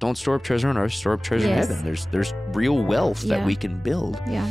don't store up treasure on earth, store up treasure Yes. in heaven. There's there's real wealth Yeah. that we can build Yeah.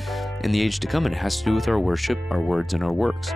in the age to come, and it has to do with our worship, our words, and our works.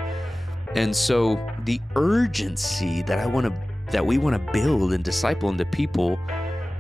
And so the urgency that I want to that we want to build and disciple into people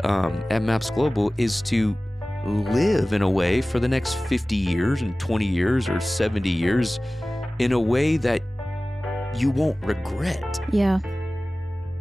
um, at Maps Global is to live in a way for the next 50 years and 20 years or 70 years in a way that you won't regret Yeah.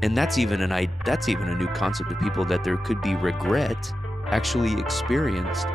And that's even an i that's even a new concept to people that there could be regret actually experienced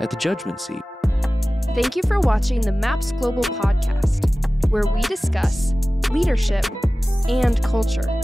at the judgment seat Thank you for watching the Maps Global podcast, where we discuss leadership and culture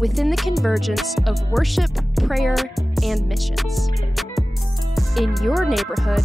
within the convergence of worship, prayer, and missions in your neighborhood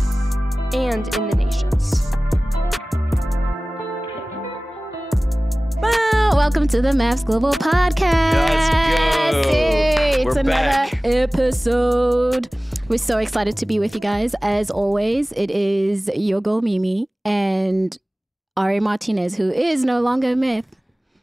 and in the nations. Welcome to the Maps Global Podcast. Let's go. Yay, It's We're another back. episode. We're so excited to be with you guys. As always, it is Yogo Mimi and Ari Martinez, who is no longer a myth,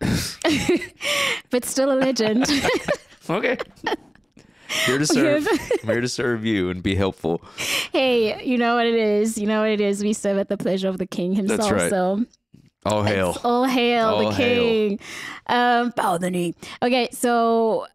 but still a legend. okay here to serve i'm here to serve you and be helpful hey, you know what it is. You know what it is. We serve at the pleasure of the King himself. That's right. So all hail All hail All the hail. king. Um, bow the knee. Okay, so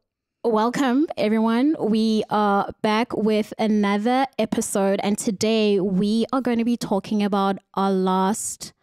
welcome everyone. We are back with another episode, and today we are going to be talking about our last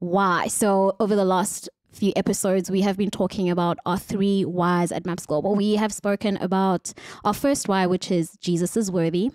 why. So over the last few episodes, we have been talking about our three whys at Maps Global. We have spoken about our first why, which is Jesus is worthy.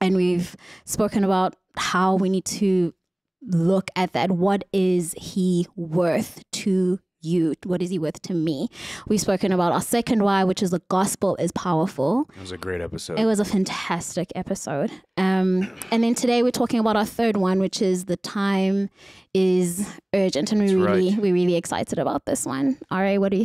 And we've spoken about how we need to look at that. What is he worth to you? What is he worth to me? We've spoken about our second why, which is the gospel is powerful. it was a great episode It was a fantastic episode. Um, and then today we're talking about our third one, which is the time is urgent, and we That's really right. we're really excited about this one. Right, what are your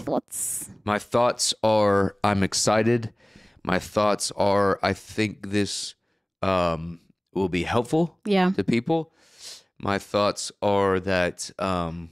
thoughts? My thoughts are I'm excited. My thoughts are I think this um, will be helpful Yeah, to people. My thoughts are that um,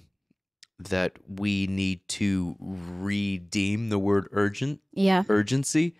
that we need to redeem the word urgent yeah, urgency.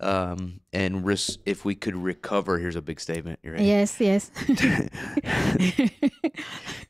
Um, and ris- if we could recover, here's a big statement. You ready? yes, yes.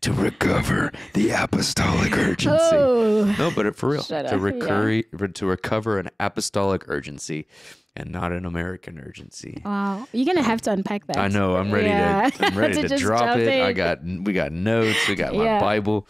To recover the apostolic urgency. oh, No, but for real, Shut to up, recur, to recover an apostolic urgency, and not an American urgency. wow, you're gonna have to unpack that. I know. I'm ready Yeah. to. I'm ready to, just drop it. I got. We got notes. We got my Bible.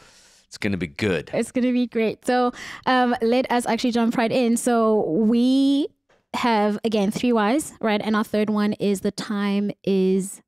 It's gonna be good. It's gonna be great. So um, let us actually jump right in. So we have again three whys, right? And our third one is the time is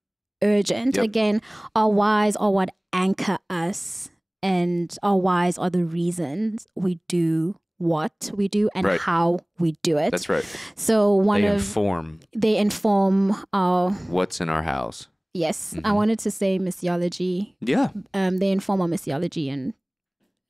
urgent. Yep. Again, our whys are what anchor us, and our whys are the reasons we do what we do and Right. how we do it. That's right. So one they of inform they inform our what's in our house. yes. I Mhm. wanted to say missiology. Yeah. Um, they inform our missiology and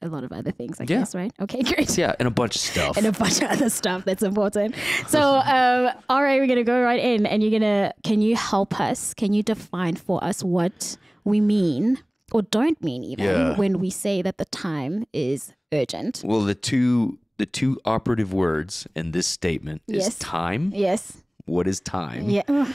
a lot of other things. I Yeah. guess right. Okay, great. Yeah, and a bunch of stuff. and a bunch of other stuff that's important. So, um, all right, we're gonna go right in, and you're gonna. Can you help us? Can you define for us what we mean or don't mean even Yeah. when we say that the time is urgent? well, the two the two operative words in this statement is Yes. time. Yes. What is time? Yeah. I'm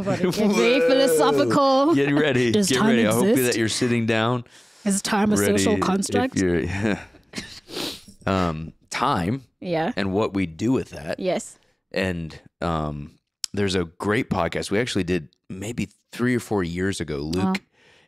about to get very philosophical. Get ready. Does Get time ready. I hope that you're sitting down. Is time a ready social construct? um, time Yeah. and what we do with that. Yes. And um, there's a great podcast we actually did maybe three or four years ago. Luke.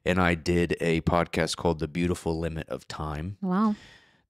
And I did a podcast called "The Beautiful Limit of Time." Wow.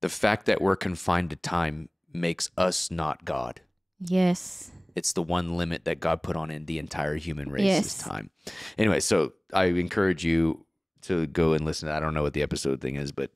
The fact that we're confined to time makes us not God. Yes. It's the one limit that God put on in the entire human race Yes. is time. Anyway, so I encourage you to go and listen. I don't know what the episode thing is, but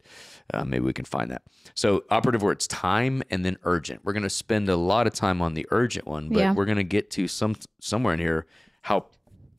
uh, maybe we can find that. So operative words time and then urgent. We're going to spend a lot of time on the urgent one, but Yeah. we're going to get to some somewhere in here how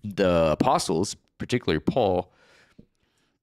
the apostles, particularly Paul,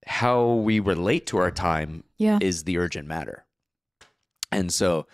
how we relate to our time Yeah. is the urgent matter. And so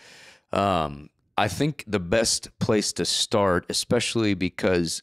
um, I think the best place to start, especially because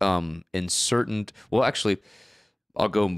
um, in certain, well, actually, I'll go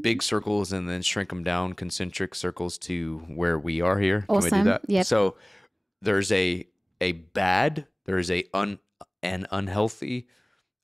big circles and then shrink them down, concentric circles to where we are here. Can we do Awesome. that? Yep. So there's a a bad there is a un an unhealthy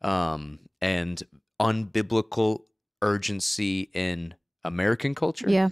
um and unbiblical urgency in American culture Yeah.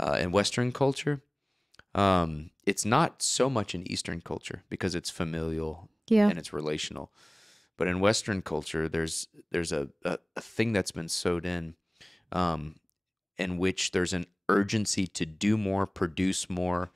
uh, in Western culture. Um, it's not so much in Eastern culture because it's familial Yeah. and it's relational. But in Western culture, there's there's a, a, a thing that's been sewed in, um, in which there's an urgency to do more, produce more,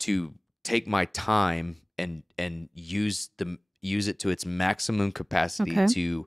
to take my time and and use the use it to its maximum capacity Okay. to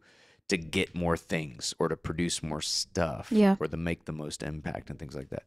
to get more things or to produce more stuff Yeah. or to make the most impact and things like that.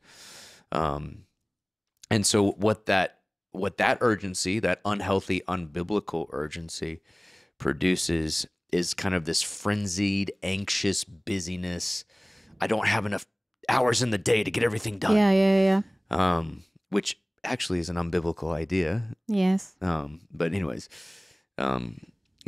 Um, and so what that what that urgency, that unhealthy, unbiblical urgency produces is kind of this frenzied, anxious busyness. I don't have enough hours in the day to get everything done. Yeah. Yeah. Yeah. Um, which actually is an unbiblical idea. Yes. Um, but anyways, um,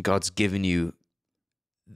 God's given you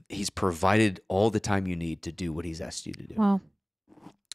He's provided all the time you need to do what He's asked you to do. Wow.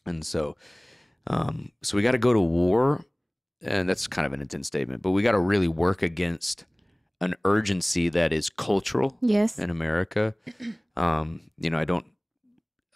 And so, um, so we got to go to war, and that's kind of an intense statement, but we got to really work against an urgency that is cultural Yes. in America. Um, you know, I don't,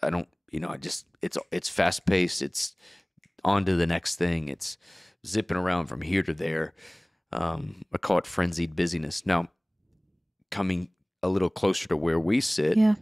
I don't, you know, I just it's it's fast paced. It's on to the next thing. It's zipping around from here to there. Um, I call it frenzied busyness. Now, coming a little closer to where we sit, Yeah.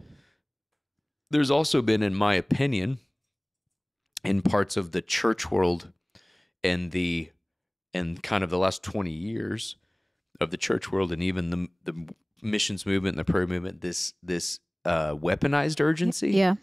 there's also been, in my opinion, in parts of the church world and the and kind of the last 20 years of the church world and even the the missions movement and the prayer movement this this uh, weaponized urgency Yeah.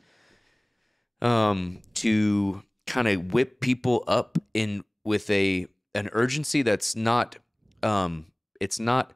um, to kind of whip people up in with a an urgency that's not um, it's not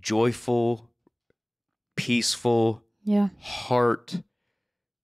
joyful peaceful Yeah. heart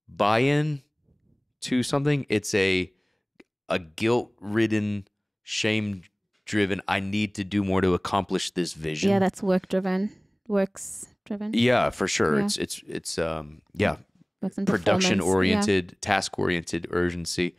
buy-in to something it's a a guilt-ridden shame-driven i need to do more to accomplish this vision Yeah. That's work driven. Works driven. yeah for sure Yeah. it's it's it's um yeah production performance. oriented task oriented urgency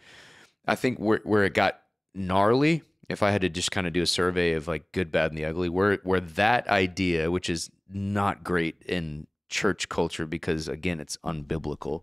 i think where where it got gnarly if i had to just kind of do a survey of like good bad and the ugly where where that idea which is not great in church culture because again it's unbiblical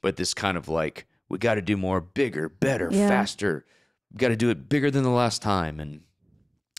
but this kind of like we got to do more bigger better Yeah. faster we got to do it bigger than the last time and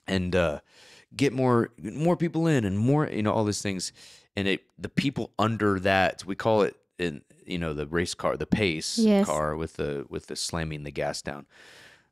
and uh get more more people in and more you know all these things and it the people under that we call it in you know the race car the pace Yes. car with the with the slamming the gas down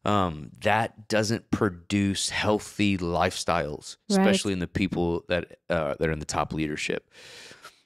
um that doesn't produce healthy lifestyles Right. especially in the people that uh that are in the top leadership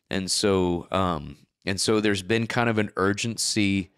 and so um and so there's been kind of an urgency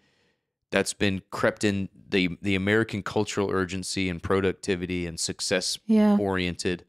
that's been crept in the the American cultural urgency and productivity and success Yeah. oriented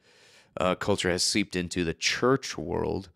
uh, culture has seeped into the church world,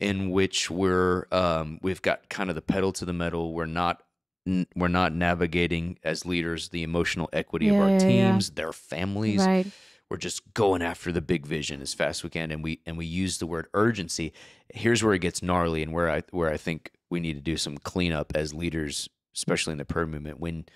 in which we're um, we've got kind of the pedal to the metal. We're not n- we're not navigating as leaders the emotional equity of our yeah, yeah. teams, their families. Right. We're just going after the big vision as fast as we can, and we and we use the word urgency. Here's where it gets gnarly, and where I where I think we need to do some cleanup as leaders, especially in the prayer movement. When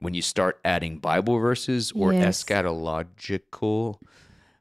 when you start adding Bible verses or Yes. eschatological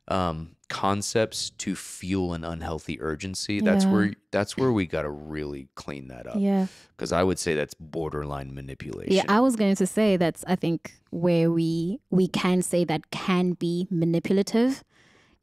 um, concepts to fuel an unhealthy urgency, that's Yeah. where that's where we got to really clean that up. Yeah. Because I would say that's borderline manipulation. Yeah, I was going to say that's I think where we we can say that can be manipulative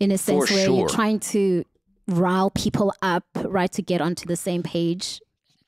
in a sense For where you're trying to rile people up, right, to get onto the same page.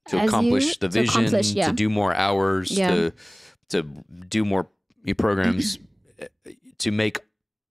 to as you- accomplish the to vision, accomplish, yeah. to do more hours, Yeah. to to do more programs, uh, to make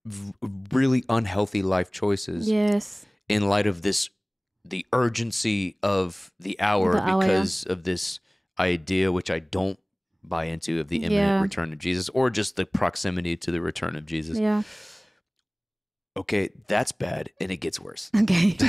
v- really unhealthy life choices Yes. in light of this the urgency of the hour The hour, yeah. because of this idea which I don't buy into of the imminent Yeah. return of Jesus or just the proximity to the return of Jesus. Yeah. Okay, that's bad and it gets worse. Okay.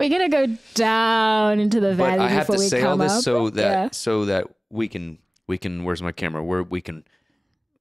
We're gonna go down into the valley but I have before to say all this up. so that yeah. so that we can we can where's my camera where we can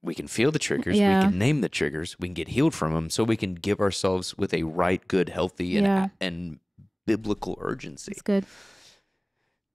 we can feel the triggers Yeah. we can name the triggers we can get healed from them so we can give ourselves with a right good healthy and Yeah. and biblical urgency it's good.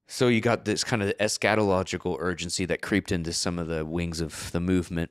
so you got this kind of eschatological urgency that creeped into some of the wings of the movement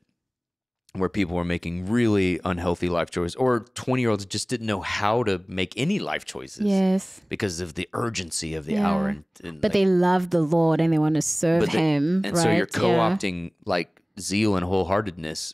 where people were making really unhealthy life choices, or 20 year olds just didn't know how to make any life choices Yes. because of the urgency of the Yeah. hour. And, and But like- they love the Lord and they want to serve they- Him. and right? so you're co-opting like zeal and wholeheartedness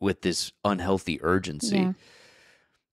with this unhealthy urgency. Yeah.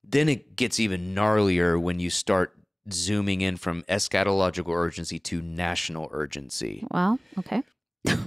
Then it gets even gnarlier when you start zooming in from eschatological urgency to national urgency. Wow. Okay.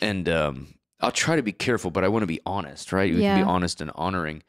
And um, I'll try to be careful, but I want to be honest, right? We can Yeah. be honest and honoring.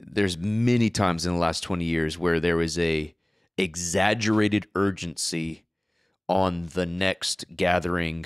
There's many times in the last 20 years where there was a exaggerated urgency on the next gathering,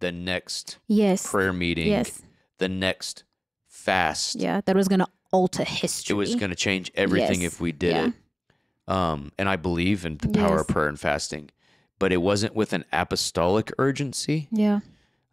the next Yes. prayer meeting, Yes. the next fast. Yeah. That was going to alter history. It was going to change everything Yes. if we did Yeah. it. Um, and I believe in the power Yes. of prayer and fasting, but it wasn't with an apostolic urgency, Yeah.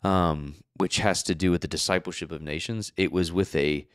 um, which has to do with the discipleship of nations. It was with a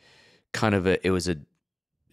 kind of a, it was a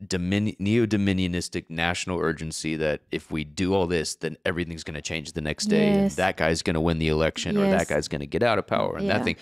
dominion, neo-dominionistic national urgency that if we do all this, then everything's going to change the next day, and that guy's going to win the election, or that guy's going to get out of power, and Yeah. that thing.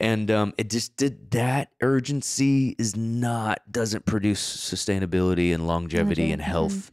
And um, it just did that urgency is not doesn't produce sustainability and longevity and Longevity, health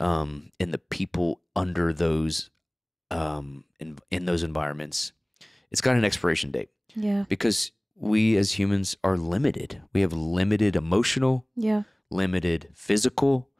um, in the people under those um, in in those environments. It's got an expiration date Yeah. because we as humans are limited. We have limited emotional, Yeah. limited physical,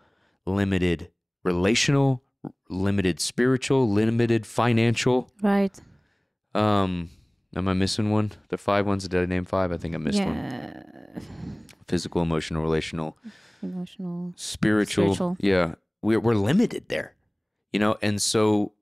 limited relational, limited spiritual, limited financial. Right. Um, am I missing one? The five ones. Did I name five? I think I missed one. yeah. Physical, emotional, relational, Emotional. spiritual. Spiritual. Yeah, we're we're limited there, you know. And so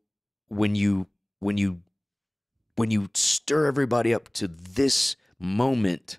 when you when you when you stir everybody up to this moment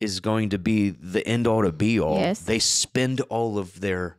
is going to be the end all to be all. Yes. They spend all of their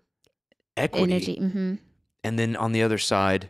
equity, Energy. Mm-hmm. and then on the other side,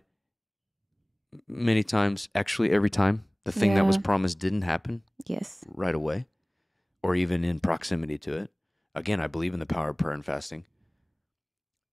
many times, actually every time, the thing that was promised didn't happen Yes. right away or even in proximity to it. Again, I believe in the power of prayer and fasting,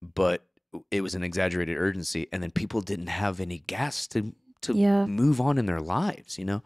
but it was an exaggerated urgency, and then people didn't have any gas to to Yeah. move on in their lives, you know.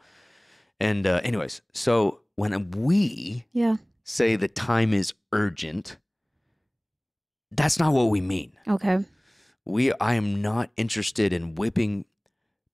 And uh, anyways, so when we Yeah. say the time is urgent, that's not what we mean. Okay. We I am not interested in whipping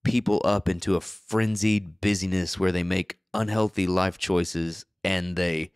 people up into a frenzied busyness where they make unhealthy life choices and they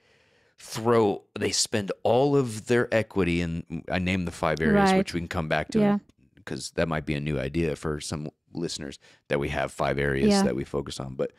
throw they spend all of their equity and I named the five areas Right. which we can come back to Yeah. because that might be a new idea for some listeners that we have five areas Yeah. that we focus on but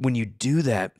when you do that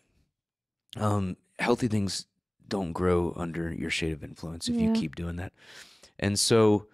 um healthy things don't grow under your shade of influence if you keep doing that and so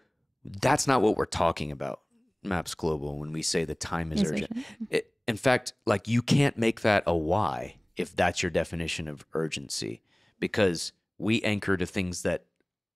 that's not what we're talking about maps global when we say the time is Is urgent it, in fact, like you can't make that a why if that's your definition of urgency, because we anchor to things that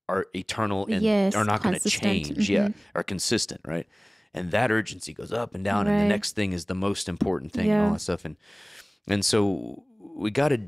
are eternal and Yes, are not going to change. Yeah, Mhm. are consistent, right? And that urgency goes up and down, and the next thing is the most important thing, and all that stuff. And and so we got to.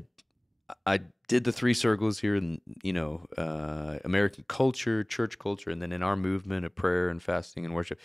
I did the three circles here, in you know, uh, American culture, church culture, and then in our movement of prayer and fasting and worship,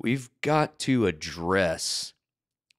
we've got to address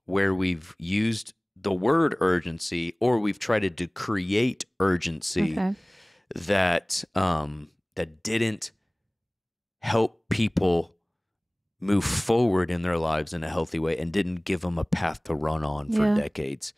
where we've used the word urgency or we've tried to create urgency Okay. that um that didn't help people move forward in their lives in a healthy way and didn't give them a path to run on for Yeah. decades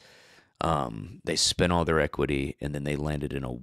um they spent all their equity and then they landed in a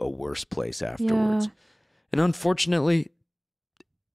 a worse place afterwards Yeah. and unfortunately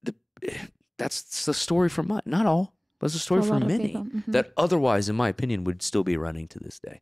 the that's the story for my, not all but it's a story For a for many. Mhm. that otherwise, in my opinion, would still be running to this day.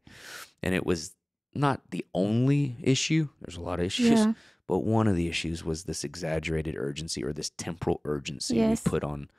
And it was not the only issue. There's a lot of issues, Yeah. but one of the issues was this exaggerated urgency or this temporal urgency Yes. we put on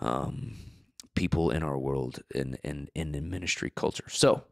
um, people in our world and in, in, in ministry culture. So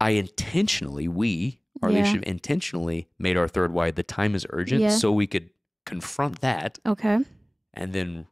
I intentionally, we, our Yeah. leadership, intentionally made our third why the time is urgent Yeah. so we could confront that Okay. and then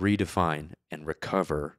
redefine and recover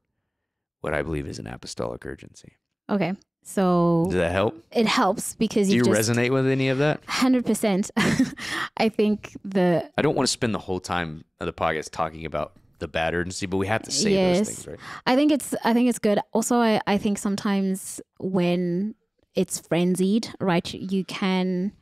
what I believe is an apostolic urgency. Okay. So Does that help? it helps because Do you you resonate with any of that? hundred percent. I think the I don't want to spend the whole time of the podcast talking about the bad urgency, but we have to say Yes. those things, right? I think it's I think it's good. Also, I I think sometimes when it's frenzied, right? You can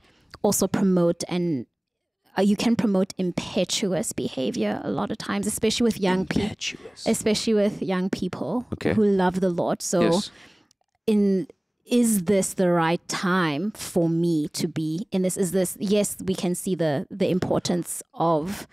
also promote and uh, you can promote impetuous behavior a lot of times, especially with young people, especially with young people Okay. who love the Lord. So, Yes. in is this the right time for me to be in this? Is this yes? We can see the the importance of,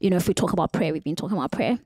you know, if we talk about prayer, we've been talking about prayer.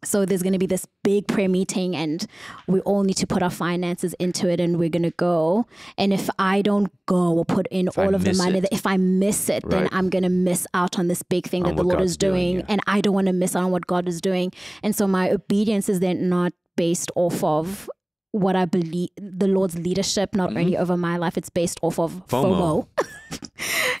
So there's going to be this big prayer meeting, and we all need to put our finances into it, and we're going to go. And if I don't go or put in I all of the money, it. that if I miss it, then I'm going to miss out on this big thing On that the Lord God's is doing, doing, yeah. and I don't want to miss out on what God is doing. And so my obedience is then not based off of what I believe the Lord's leadership, not mm-hmm. only over my life, it's based off of FOMO. FOMO.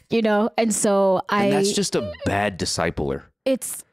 you know, and so I and that's just a bad discipler. it's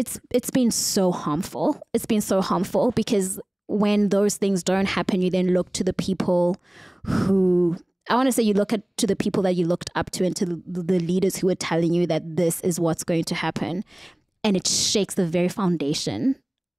it's it's been so harmful. It's been so harmful because when those things don't happen, you then look to the people who I want to say you look at to the people that you looked up to and to the, the leaders who were telling you that this is what's going to happen, and it shakes the very foundation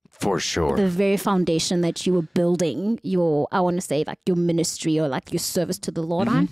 For sure. the very foundation that you were building your i want to say like your ministry or like your service to the lord mm-hmm. on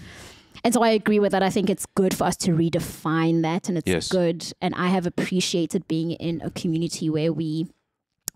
and so i agree with that i think it's good for us to redefine that and it's Yes. good and i have appreciated being in a community where we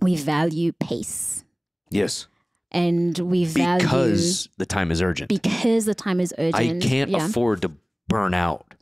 we value pace yes. and we value Because the time is urgent. because the time is urgent. I can't yeah afford to burn out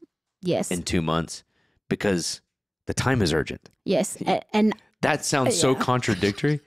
yes in two months because the time is urgent. yes and That sounds so Yeah. contradictory,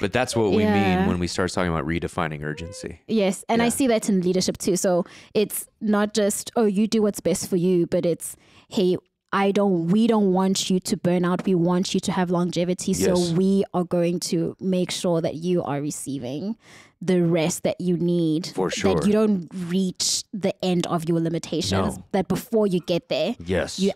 but that's what we Yeah. mean when we start talking about redefining urgency. Yes, and I see that in leadership too. So it's not just oh you do what's best for you, but it's hey I don't we don't want you to burn out. We want you to have longevity. Yes. So we are going to make sure that you are receiving the rest that you need. For sure. That you don't reach the end of your limitations. No. That before you get there, Yes. you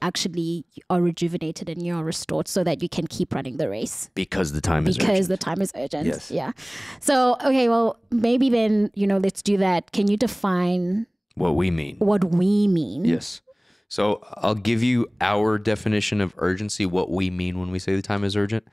actually are rejuvenated and you are restored so that you can keep running the race because the time is because urgent. the time is urgent. Yes. Yeah. So, okay, well, maybe then, you know, let's do that. Can you define what we mean. what we mean? Yes. So I'll give you our definition of urgency, what we mean when we say the time is urgent,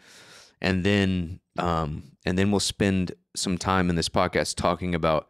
and then um, and then we'll spend some time in this podcast talking about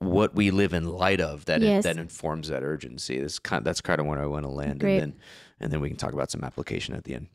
what we live in light of that Yes. that informs that urgency. This kind that's kind of where I want to land, Great. and then and then we can talk about some application at the end.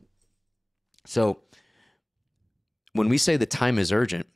So when we say the time is urgent,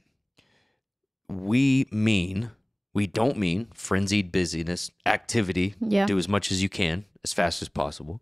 we mean we don't mean frenzied busyness, activity, Yeah. do as much as you can as fast as possible.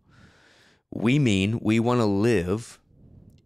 We mean we want to live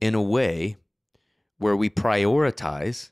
in a way where we prioritize,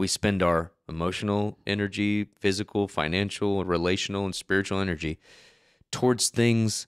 we spend our emotional energy, physical, financial, relational, and spiritual energy towards things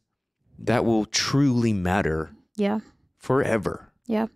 that will truly matter Yeah. forever. Yeah.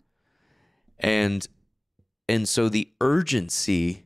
And and so the urgency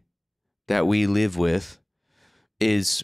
that we live with is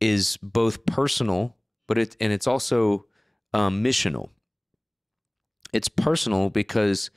is both personal, but it and it's also um, missional. It's personal because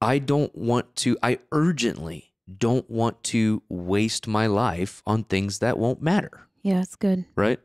I don't want to. I urgently don't want to waste my life on things that won't matter. Yeah, it's good. Right?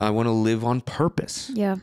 I want to live on purpose. Yeah.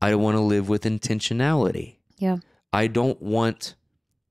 I want to live with intentionality. Yeah. I don't want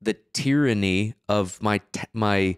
the tyranny of my t- my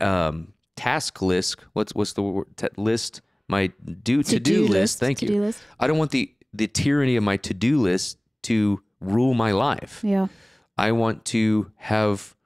um, task list. What's what's the word? T- list? My do to do list. Thank you. To-do list. I don't want the the tyranny of my to do list to rule my life. Yeah. I want to have,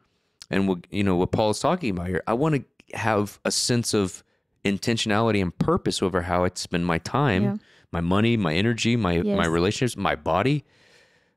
and what you know what Paul is talking about here. I want to have a sense of intentionality and purpose over how I spend my time, Yeah. my money, my energy, my my relationships, my body,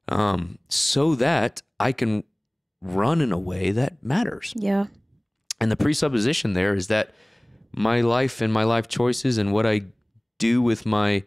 um, so that I can run in a way that matters. Yeah. And the presupposition there is that my life and my life choices and what I do with my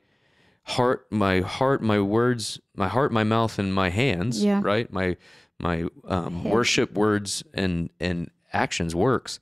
heart, my heart, my words, my heart, my mouth, and my hands, Yeah. right? My my um, worship words and and actions works.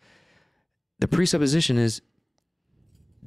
The presupposition is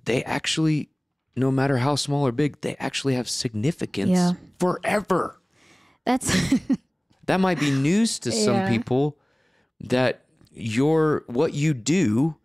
they actually, no matter how small or big, they actually have significance Yeah. forever That's that might be news to some people that your what you do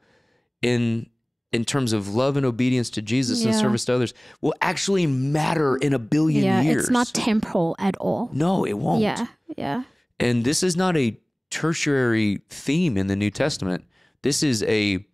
in in terms of love and obedience to Jesus and service to others will actually matter in a billion yeah, years. it's not temporal at all. no, it won't. Yeah. Yeah. And this is not a tertiary theme in the New Testament. This is a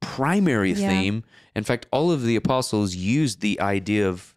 primary Yeah. theme. In fact, all of the apostles used the idea of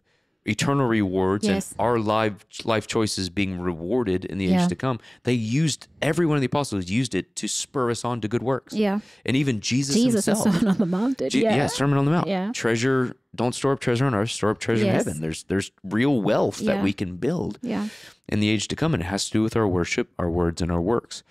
eternal rewards Yes. and our life life choices being rewarded in the Yeah. age to come. They used every one of the apostles used it to spur us on to good works. Yeah. And even Jesus, Jesus himself. Sermon on the Mountain. Je- yeah. Sermon on the Mount. Yeah. Treasure, don't store up treasure on earth, store up treasure Yes. in heaven. There's there's real wealth Yeah. that we can build Yeah. in the age to come, and it has to do with our worship, our words, and our works.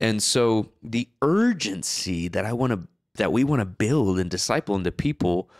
And so the urgency that I want to that we want to build and disciple into people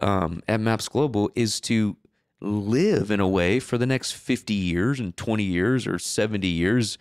um, at Maps Global is to live in a way for the next 50 years and 20 years or 70 years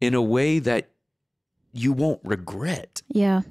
in a way that you won't regret Yeah.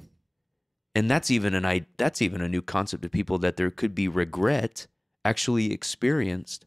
and that's even an i that's even a new concept to people that there could be regret actually experienced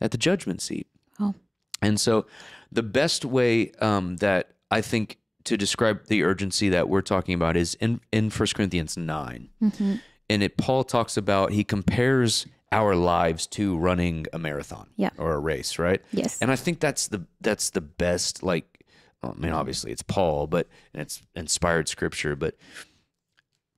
at the judgment seat Oh. and so the best way um, that i think to describe the urgency that we're talking about is in in 1 corinthians 9 hmm and it paul talks about he compares our lives to running a marathon Yeah. or a race right Yes. and I think that's the that's the best like I mean obviously it's Paul but and it's inspired scripture but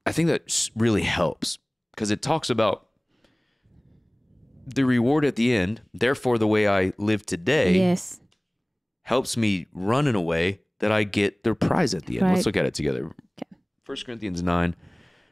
I think that really helps because it talks about the reward at the end therefore the way I live today yes. helps me run in a way that I get the prize at the end. Right. Let's look at it together. 1 Corinthians 9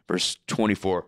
verse 24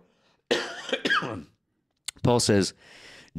Paul says,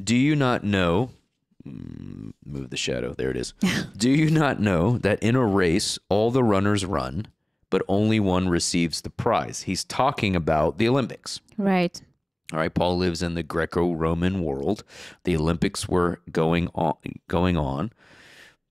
"Do you not know Mm, move the shadow. There it is. Do you not know that in a race all the runners run, but only one receives the prize? He's talking about the Olympics. Right. All right, Paul lives in the Greco-Roman world. The Olympics were going on going on.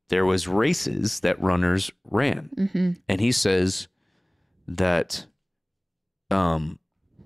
There was races that runners ran. hmm And he says that um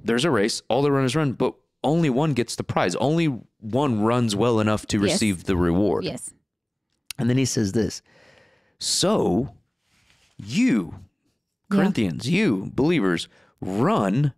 there's a race, all the runners run, but only one gets the prize. Only one runs well enough to Yes. receive the reward. Yes. And then he says this So you, Yeah. Corinthians, you believers, run.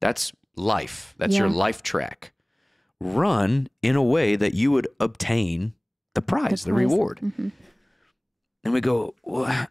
That's life. That's your life track. Run in a way that you would obtain the prize, the, reward. hmm And we go, well,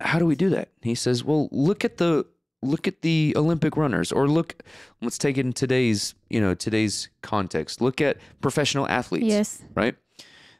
how do we do that? He says, well, look at the look at the Olympic runners, or look. Let's take it in today's you know today's context. Look at professional athletes Yes. right?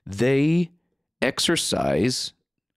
They exercise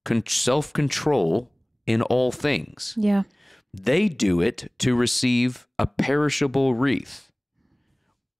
con- self control in all things. Yeah. They do it to receive a perishable wreath,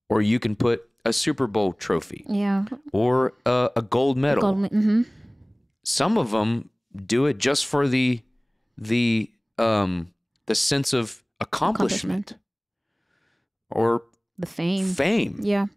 or you can put a Super Bowl trophy Yeah. or a, a gold medal. hmm Some of them do it just for the the um the sense of accomplishment, or The fame. fame. Yeah.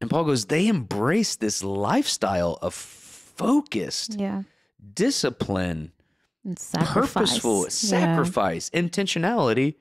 And Paul goes, they embrace this lifestyle of focused, Yeah. discipline, And sacrifice. purposeful Yeah. sacrifice, intentionality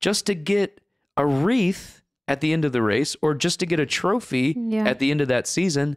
just to get a wreath at the end of the race or just to get a trophy Yeah. at the end of that season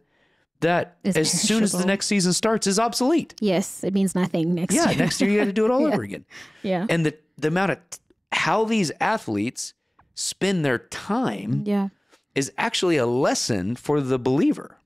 that as soon as the next season starts is obsolete. Yes. It means nothing next Yeah, year. Yeah, next year you got to do it all Yeah. over again. yeah. And the the amount of t- how these athletes spend their time Yeah. is actually a lesson for the believer.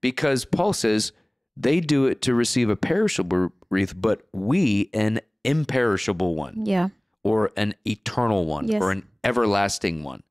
Because Paul says they do it to receive a perishable wreath, but we an imperishable one Yeah. or an eternal one Yes. or an everlasting one.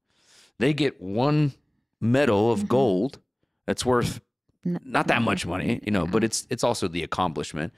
They get one medal of mm-hmm. gold that's worth N- not that much money, you know, but it's it's also the accomplishment.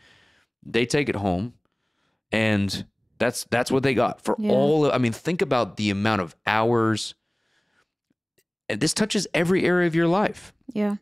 They take it home and that's that's what they got for Yeah. all I mean think about the amount of hours and this touches every area of your life, Yeah.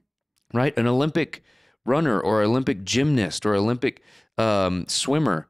right? An Olympic runner or Olympic gymnast or Olympic um, swimmer.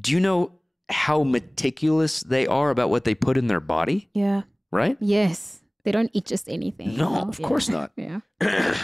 Do you know how meticulous they are about what they put in their body, Yeah. right? Yes. They don't eat just anything. No, of Yeah. course not. Yeah.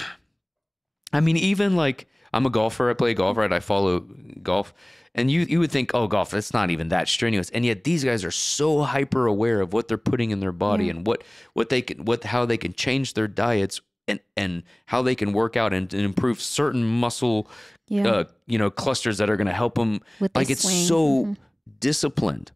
I mean, even like I'm a golfer. I play golf, right? I follow golf, and you you would think, oh, golf, it's not even that strenuous, and yet these guys are so hyper aware of what they're putting in their body Yeah. and what what they can what how they can change their diets and and how they can work out and, and improve certain muscle, Yeah. uh, you know, clusters that are going to help them. With Like it's swing. so Mhm. disciplined.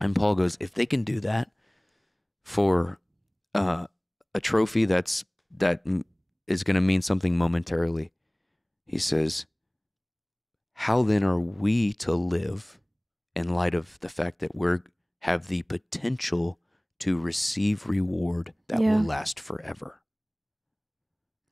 And Paul goes, if they can do that for uh, a trophy that's that is going to mean something momentarily, he says, how then are we to live in light of the fact that we're have the potential to receive reward that Yeah. will last forever.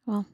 Well.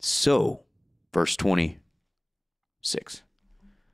So, verse 26.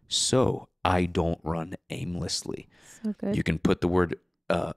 So I don't run aimlessly. So good. You can put the word uh,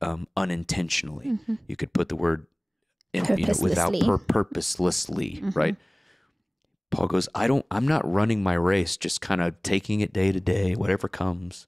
um, unintentionally. Mhm. You could put the word in, you know, without Purposelessly. pur- purposelessly, Mhm. right? Paul goes, I don't, I'm not running my race, just kind of taking it day to day, whatever comes.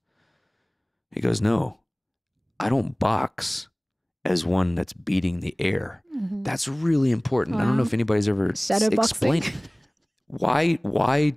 He goes, No, I don't box as one that's beating the air. Mhm. That's really important. I don't know if anybody's ever Shadow explained why, why,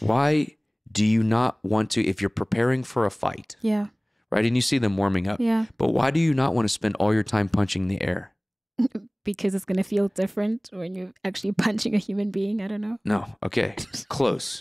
why do you not want to, if you're preparing for a fight, Yeah. right? And you see them warming up, Yeah. but why do you not want to spend all your time punching the air? Because it's gonna feel different when you're actually punching a human being. I don't know. No. Okay. Close.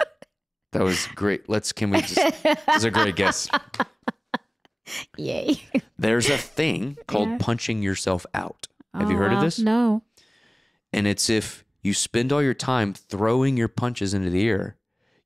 That was great. Let's, can we just, that's a great guess. Yay. There's a thing called Yeah. punching yourself out. Have you Oh, heard of this? No. And it's if you spend all your time throwing your punches into the air,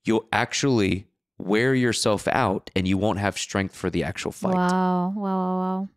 you'll actually wear yourself out and you won't have strength for the actual fight. Wow. Wow. Wow. Wow.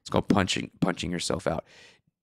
It's called punching punching yourself out.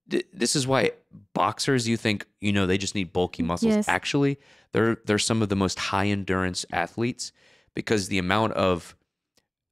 Th- This is why boxers you think, you know, they just need bulky muscles. Yes. Actually, they're they're some of the most high endurance athletes because the amount of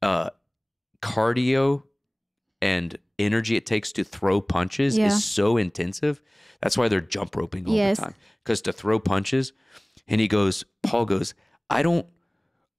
uh cardio and energy it takes to throw punches Yeah. is so intensive. That's why they're jump roping all Yes. the time. Because to throw punches, and he goes, Paul goes, I don't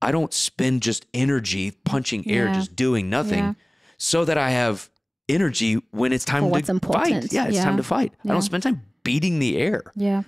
I don't spend just energy punching air, Yeah. just doing nothing, Yeah. so that I have energy when it's time to fight. Yeah, it's Yeah. time to fight. I don't spend time beating the air Yeah.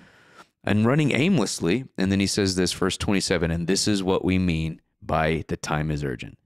and running aimlessly. And then he says this, verse 27, and this is what we mean by the time is urgent.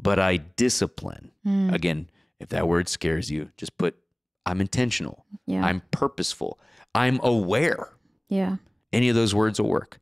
But I discipline. Mm. Again, if that word scares you, just put I'm intentional. Yeah. I'm purposeful. I'm aware. yeah. Any of those words will work.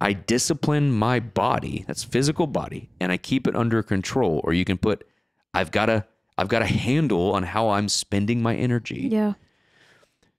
I discipline my body, that's physical body, and I keep it under control. Or you can put I've got a I've got a handle on how I'm spending my energy. Yeah.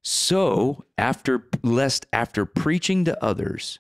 So, after lest after preaching to others,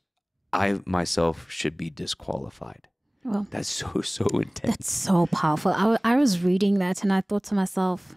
I myself should be disqualified. Well, That's so so intense. that's so powerful. I I was reading that and I thought to myself,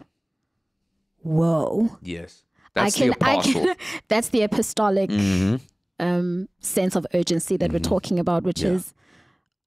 whoa. Yes. That's I can, the apostle. I can, that's the apostolic Mhm. um, sense of urgency that we're Mhm. talking about, which Yeah. is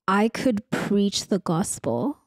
I could preach the gospel,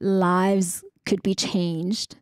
lives could be changed,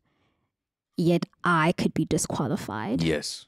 yet I could be disqualified. Yes.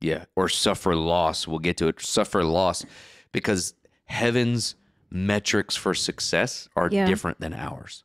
Yeah. Or suffer loss. We'll get to it. Suffer loss because heaven's metrics for success are Yeah. different than ours.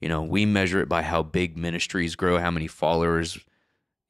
You know, we measure it by how big ministries grow, how many followers,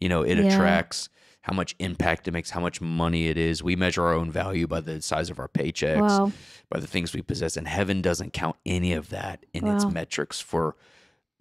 you know, it Yeah. attracts, how much impact it makes, how much money it is. We measure our own value by the size of our paychecks, Wow. by the things we possess. And heaven doesn't count any of that in its metrics for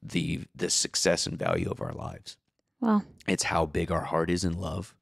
the the success and value of our lives. Wow. It's how big our heart is in love,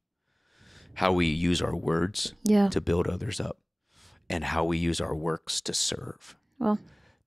how we use our words Yeah. to build others up, and how we use our works to serve. Well,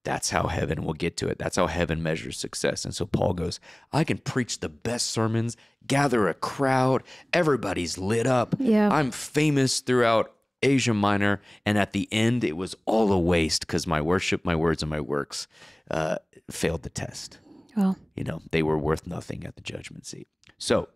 That's how heaven will get to it. That's how heaven measures success. And so Paul goes, I can preach the best sermons, gather a crowd, everybody's lit up. Yeah. I'm famous throughout Asia Minor. And at the end, it was all a waste because my worship, my words, and my works uh, failed the test well, you know, they were worth nothing at the judgment seat. So,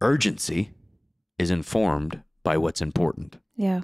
urgency is informed by what's important. yeah.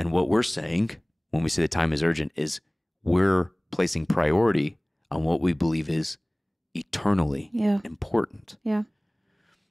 And what we're saying when we say the time is urgent is we're placing priority on what we believe is eternally Yeah. important. Yeah.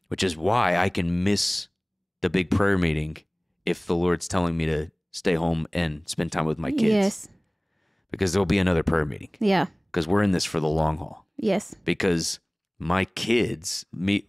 Which is why I can miss the big prayer meeting if the Lord's telling me to stay home and spend time with my kids Yes. because there'll be another prayer meeting Yeah. Because we're in this for the long haul. Yes. because my kids me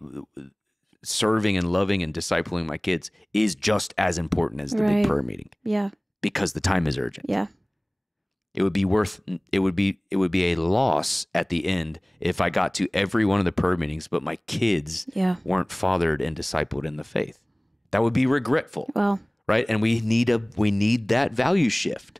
serving and loving and discipling my kids is just as important as the Right. big prayer meeting Yeah. because the time is urgent Yeah. it would be worth it would be it would be a loss at the end if i got to every one of the prayer meetings but my kids Yeah. weren't fathered and discipled in the faith that would be regretful Well, right and we need a we need that value shift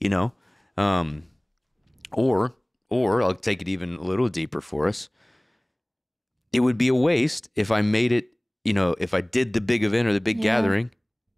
you know um or or i'll take it even a little deeper for us it would be a waste if i made it you know if i did the big event or the big Yeah. gathering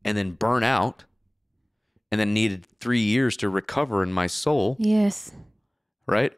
and then burn out and then needed three years to recover in my soul, Yes. right?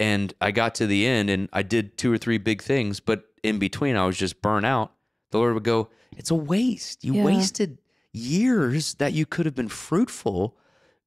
And I got to the end and I did two or three big things, but in between I was just burnt out. The Lord would go, It's a waste. You Yeah. wasted years that you could have been fruitful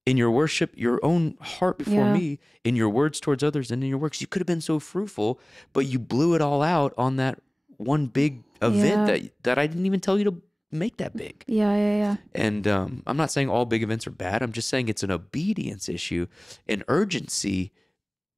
in your worship, your own heart before Yeah. me, in your words towards others, and in your works. You could have been so fruitful, but you blew it all out on that one big event Yeah. that that I didn't even tell you to make that big. Yeah, yeah, yeah. And um, I'm not saying all big events are bad. I'm just saying it's an obedience issue. And urgency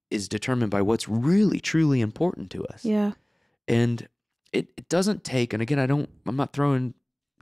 is determined by what's really, truly important to us. Yeah. And it, it doesn't take, and again, I don't, I'm not throwing,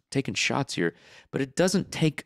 taking shots here, but it doesn't take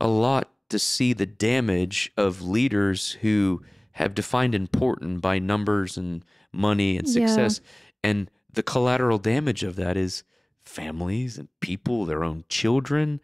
a lot to see the damage of leaders who have defined important by numbers and money and Yeah. success. And the collateral damage of that is families and people, their own children,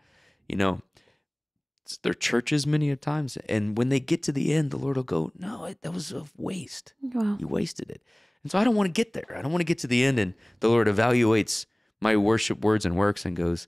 you know, their churches many a times. And when they get to the end, the Lord will go, No, that was a waste. Wow. You wasted it. And so I don't want to get there. I don't want to get to the end and the Lord evaluates my worship words and works and goes,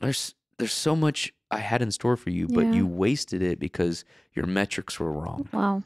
There's there's so much I had in store for you, but Yeah. you wasted it because your metrics were wrong. Wow.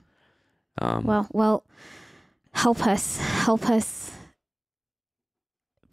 Um, Well, well, help us, help us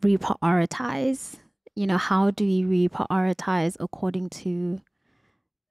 reprioritize. You know, how do we reprioritize according to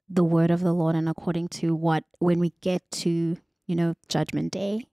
the word of the Lord and according to what, when we get to, you know, judgment day,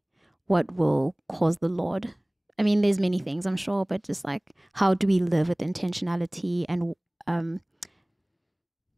what will cause the Lord? I mean, there's many things, I'm sure, but just like, how do we live with intentionality and, um,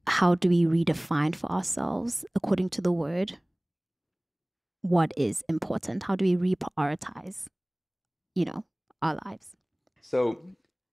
how do we redefine for ourselves according to the word what is important how do we reprioritize you know our lives so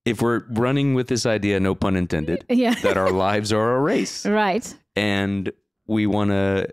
if we're running with this idea, no pun intended, yeah that our lives are a race right and we want to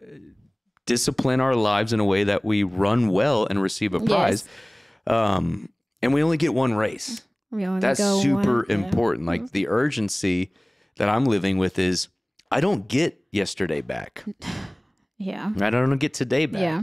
discipline our lives in a way that we run well and receive a prize. Um, and we only get one race. we only That's super one- yeah. important. Like the urgency that I'm living with is I don't get yesterday back. yeah I don't get today back. Yeah.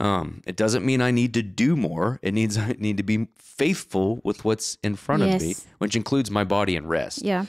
Um, it doesn't mean I need to do more. It needs I need to be faithful with what's in front of me, which includes my body and rest. yeah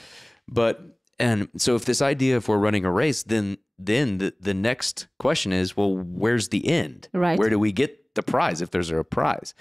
But and so if this idea if we're running a race, then then the, the next question is, well, where's the end? Right. Where do we get the prize if there's a prize?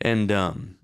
And um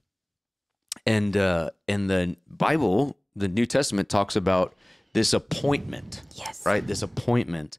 and uh in the Bible, the New Testament talks about this appointment, yes right? This appointment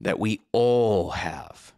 that we all have.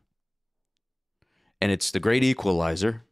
And it's the great equalizer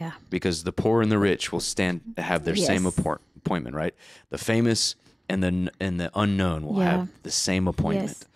yeah because the poor and the rich will stand have their same Yes. appointment, right? The famous and the and the unknown will Yeah. have the same appointment. Yes.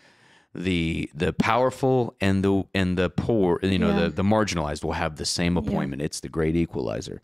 The the powerful and the and the poor, you know, Yeah. the the marginalized will have the same appointment. It's the great equalizer.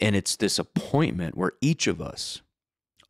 And it's this appointment where each of us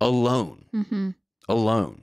alone, mm-hmm. Alone.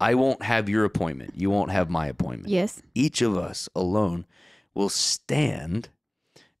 I won't have your appointment. You won't have my appointment yes each of us alone will stand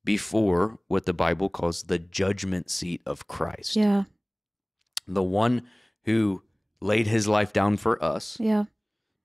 before what the Bible calls the judgment seat of Christ. yeah The one who laid his life down for us, yeah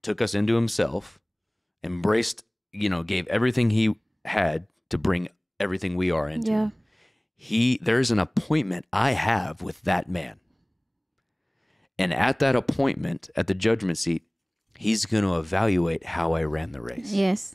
took us into himself, embraced, you know, gave everything he had to bring everything we are into. yeah He there's an appointment I have with that man. And at that appointment, at the judgment seat, he's going to evaluate how I ran the race. yes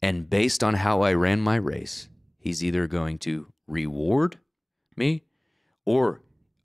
And based on how I ran my race, he's either going to reward me or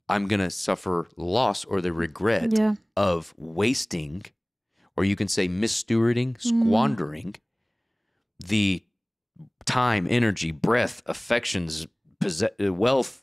I'm going to suffer loss or the regret yeah of wasting, or you can say misstewarding, Mm. squandering the time, energy, breath, affections, possess- wealth,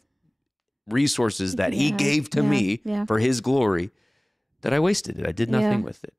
resources that he gave to yeah, me yeah. for his glory that I wasted it. I did nothing Yeah. with it.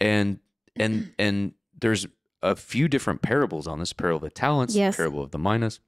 And and and there's a few different parables on this parable of the talents, Yes. the parable of the minas.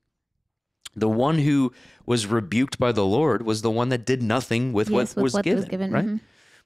The one who was rebuked by the Lord was the one that did nothing with yes, what, with was, what given, was given right? mhm.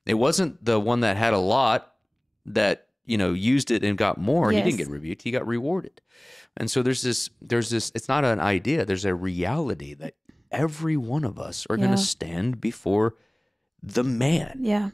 It wasn't the one that had a lot that you know used it and got more. He didn't get rebuked; he got rewarded. And so there's this, there's this. It's not an idea. There's a reality that every one of us are going to stand before the man, yeah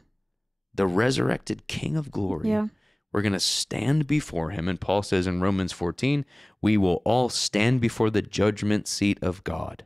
the resurrected King of glory. yeah We're going to stand before him. And Paul says in Romans 14, we will all stand before the judgment seat of God.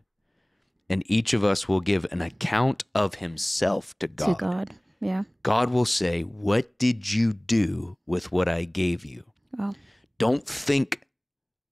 And each of us will give an account of himself to God. to god Yeah. God will say, What did you do with what I gave you? Wow. Don't think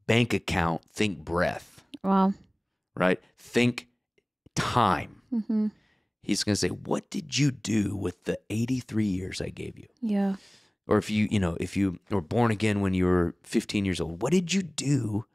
bank account, think breath, Wow. right? Think time. Mm-hmm. He's going to say, What did you do with the 83 years I gave you? Yeah. Or if you, you know, if you were born again when you were 15 years old, what did you do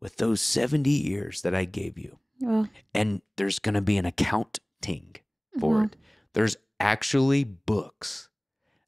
with those 70 years that I gave you? Well. And there's going to be an accounting for Mhm. it. There's actually books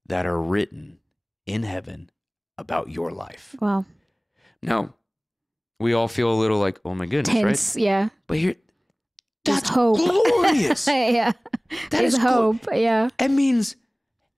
that are written in heaven about your life. Wow. Now, we all feel a little like, oh my goodness, right? Yeah. But here, that's hope. glorious. yeah. That is, is hope. Yeah. It means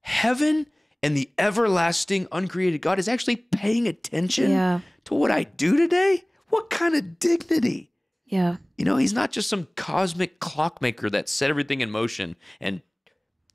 heaven and the everlasting, uncreated God is actually paying attention Yeah. to what I do today. What kind of dignity? Yeah. You know, he's not just some cosmic clockmaker that set everything in motion and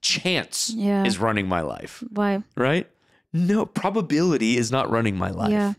chance Yeah. is running my life, Why? right? No, probability is not running my life. Yeah.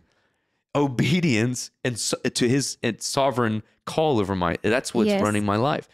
Obedience and so, to his and sovereign call over my that's what's Yes. running my life.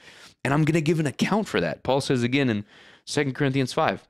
And I'm going to give an account for that. Paul says again in 2 Corinthians 5,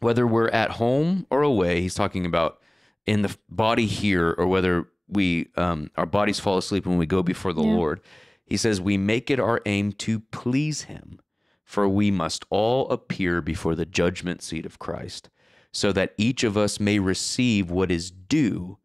whether we're at home or away, he's talking about in the body here or whether we um, our bodies fall asleep when we go before the Yeah. Lord. He says we make it our aim to please him, for we must all appear before the judgment seat of Christ, so that each of us may receive what is due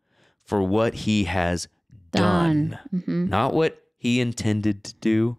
for what he has done, Done. Mhm. not what he intended to do,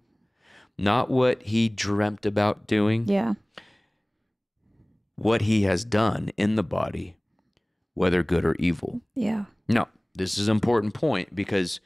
not what he dreamt about doing, Yeah. what he has done in the body, whether good or evil. Yeah. No, this is an important point because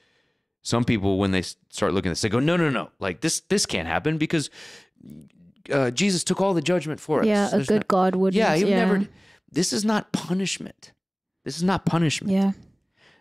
some people, when they start looking at this, they go, "No, no, no! Like this, this can't happen because uh, Jesus took all the judgment for us." Yeah. A There's good no- God would. yeah, he would never. This is not punishment. This is not punishment. Yeah.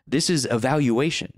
This is evaluation.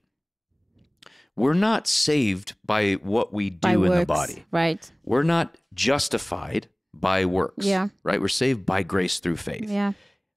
We're not saved by what we do By in works. the body. Right. We're not justified by works. Yeah. Right? We're saved by grace through faith. Yeah.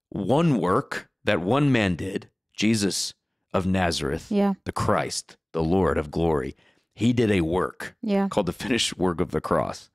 One work that one man did, Jesus of Nazareth, Yeah. the Christ, the Lord of glory, he did a work Yeah. called the finished work of the cross.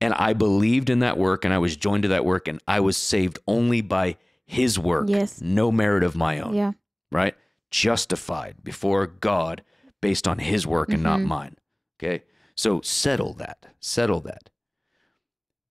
And I believed in that work and I was joined to that work and I was saved only by his work, Yes. no merit of my own, Yeah. right? Justified before God based on his work and not Mhm. mine. Okay. So settle that, settle that.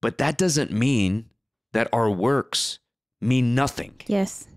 But that doesn't mean that our works mean nothing. Yes.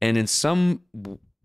And in some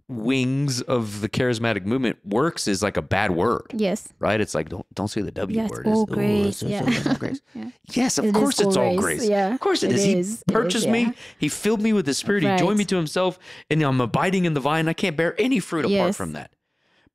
wings of the charismatic movement, works is like a bad word, Yes. right? It's like don't don't say the W Yes. word. All "Oh, grace. it's- Yeah. all grace." yeah. Yes, of It course it's all grace, grace. yeah. Of course it It is. is, He it is, purchased yeah. me. He filled me with the Spirit. He joined me to Himself, and I'm abiding in the vine. I can't bear any fruit apart from that.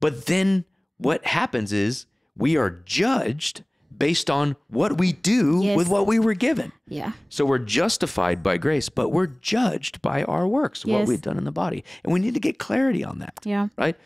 But then what happens is we are judged based on what we do Yes. with what we were given. Yeah. So we're justified by grace, but we're judged by our works, what we've done in the body. And we need to get clarity on that, Yeah. right?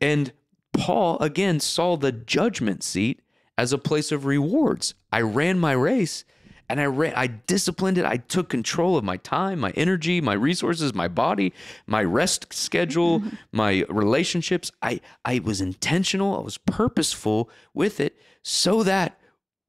And Paul, again, saw the judgment seat as a place of rewards. I ran my race and I ran, I disciplined it. I took control of my time, my energy, my resources, my body, my rest schedule, my relationships. I, I was intentional, I was purposeful with it so that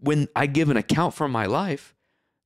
when I give an account for my life,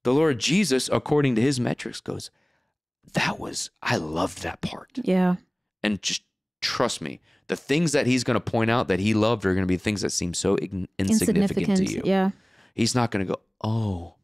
the Lord Jesus, according to his metrics, goes, That was, I loved that part. Yeah. And just trust me, the things that he's going to point out that he loved are going to be things that seem so ign- insignificant, Insignificant. to you. Yeah. He's not going to go, Oh,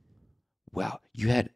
wow, you had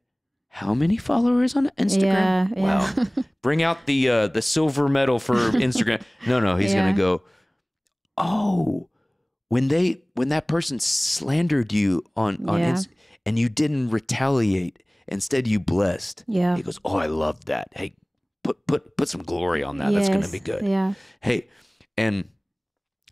how many followers on Instagram? Yeah. Wow. Yeah. Bring out the uh, the silver medal for Instagram. no, no, he's Yeah. going to go, Oh, when they when that person slandered you on on Yeah. Inst- and you didn't retaliate, instead you blessed. yeah. He goes, "Oh, I love that. Hey, put put put some glory on that. That's going to be good." Yeah. Hey, and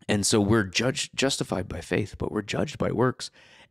and so we're judged justified by faith, but we're judged by works.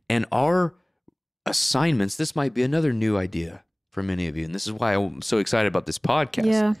And our assignments, this might be another new idea for many of you, and this is why I'm so excited about this podcast. Yeah.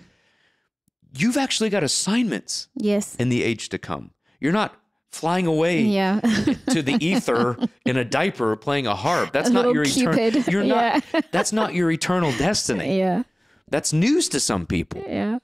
You've actually got assignments Yes. in the age to come. You're not flying away Yeah. to the ether in a diaper playing a harp. That's A not your eternal. You're not. Yeah. That's not your eternal destiny. yeah. That's news to some people. Yeah.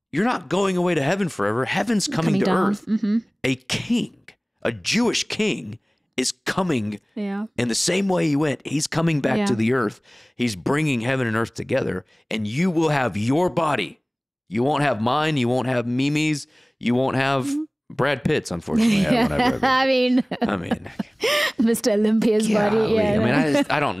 You're not going away to heaven forever. Heaven's coming, to down. earth. Mm-hmm. A king, a Jewish king, is coming Yeah. in the same way he went. He's coming back Yeah. to the earth. He's bringing heaven and earth together, and you will have your body. You won't have mine. You won't have Mimi's. You won't have Brad Pitt's, unfortunately. I I mean, I mean, Mr. Olympia's body. golly. Yeah. I mean, I, just- I don't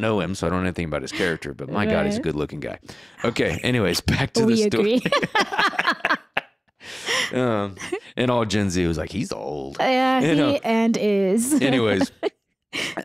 know him, so I don't know anything about his character. But my God, he's a good-looking guy. Okay. Anyways, back to the we story. agree. Um, and all Gen Z was like, he's old. yeah, You he know. and is. Anyways,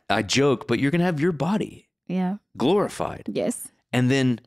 I joke, but you're gonna have your body yeah. glorified, Yes. and then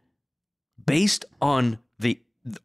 based on the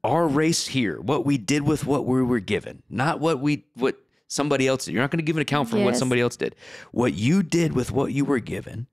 our race here, what we did with what we were given, not what we what somebody else did. You're not going to give an account for what somebody else did. What you did with what you were given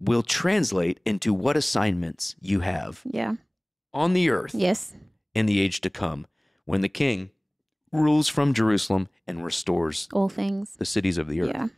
will translate into what assignments you have Yeah. on the earth Yes. in the age to come when the king rules from Jerusalem and restores All things. the cities of the earth. Yeah.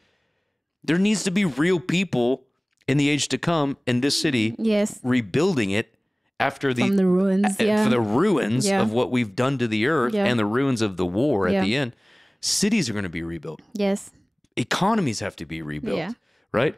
There needs to be real people in the age to come in this city Yes. rebuilding it after the, the ruins. uh, Yeah. for the ruins Yeah. of what we've done to the earth Yeah. and the ruins of the war at the end. Cities are going to be rebuilt. yes. Economies have to be rebuilt. Right?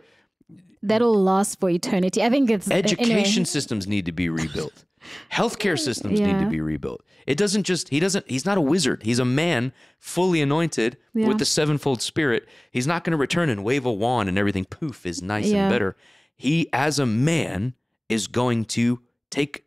That'll last for eternity. I think it's Education Anyway. systems need to be rebuilt. Healthcare systems need to be rebuilt. It doesn't just he doesn't he's not a wizard. He's a man fully anointed with the sevenfold spirit. He's not going to return and wave a wand and everything poof is nice and better. He as a man is going to take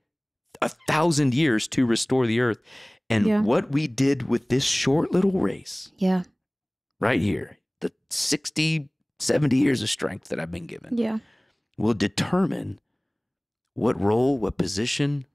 a thousand years to restore the earth. And Yeah. what we did with this short little race Yeah. right here, the 60, 70 years of strength that I've been given Yeah. will determine what role, what position,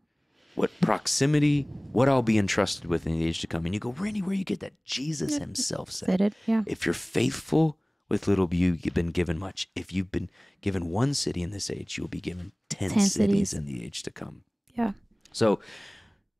what proximity, what I'll be entrusted with in the age to come. And you go, Randy, where you get that? Jesus himself said, Said it. Yeah. if you're faithful with little, you've been given much. If you've been given one city in this age, you'll be given 10, 10 cities cities. in the age to come. Yeah. So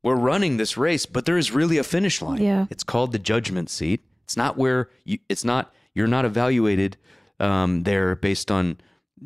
we're running this race, but there is really a finish line. Yeah. It's called the judgment seat. It's not where you, it's not, you're not evaluated um, there based on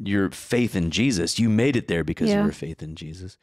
your faith in Jesus. You made it there because Yeah. of your faith in Jesus,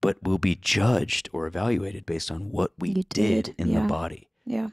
but we'll be judged or evaluated based on what we did, did, in yeah. the body. Yeah.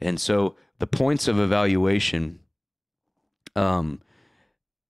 And so the points of evaluation, um,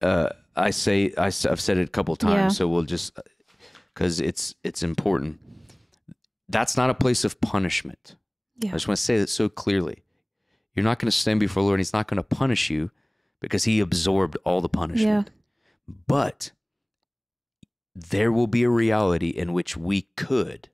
uh, I say I, have said it a couple times, Yeah. so we'll just because it's it's important. That's not a place of punishment. Yeah. I just want to say that so clearly. You're not going to stand before the Lord. He's not going to punish you because He absorbed all the punishment. Yeah. But there will be a reality in which we could,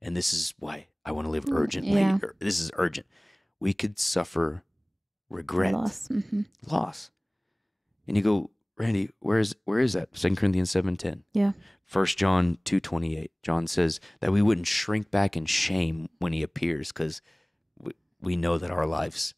and this is why I want to live urgently. Mm, yeah. This is urgent. We could suffer regret, loss. Loss. hmm And you go, Randy, where is where is that? Second Corinthians seven ten. Yeah. First John two twenty eight. John says that we wouldn't shrink back in shame when he appears because we, we know that our lives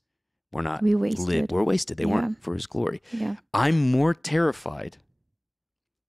were not We lived. wasted. We're wasted. They Yeah. weren't for his glory. Yeah. I'm more terrified,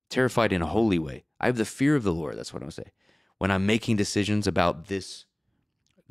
terrified in a holy way. I have the fear of the Lord. That's what I'm saying. When I'm making decisions about this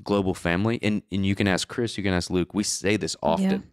global family, and, and you can ask Chris, you can ask Luke, we say this often.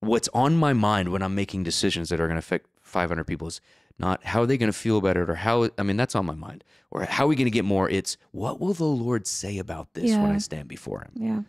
What's on my mind when I'm making decisions that are going to affect 500 people is not how are they going to feel about it or how, I mean, that's on my mind. Or how are we going to get more? It's what will the Lord say about this when I stand before him? Yeah.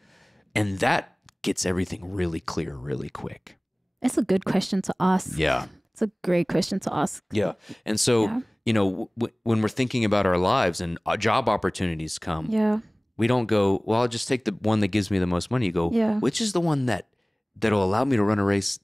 And that gets everything really clear really quick. It's a good question to ask. Yeah. It's a great question to ask. Yeah. And so, Yeah. you know, w- when we're thinking about our lives and uh, job opportunities come, Yeah. we don't go, well, I'll just take the one that gives me the most money. You go, Yeah. which is the one that that'll allow me to run a race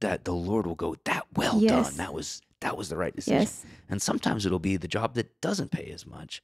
that the Lord will go, that well Yes. done. That was that was the right decision. Yes. And sometimes it'll be the job that doesn't pay as much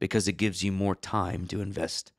because it gives you more time to invest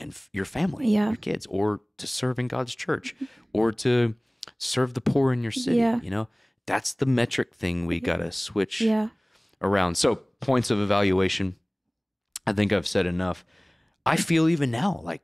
in your family, Yeah. your kids, or to serve in God's church, mm-hmm. or to serve the poor in your city. Yeah. You know, that's the metric thing we mm-hmm. got to switch Yeah. around. So, points of evaluation. I think I've said enough. I feel even now like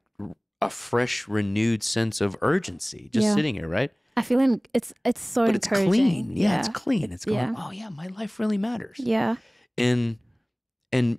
a fresh, renewed sense of urgency just Yeah. sitting here, right? I feel in, it's it's so but it's clean. Yeah, yeah. it's clean. It's going, yeah. oh, yeah, my life really matters. Yeah. And, and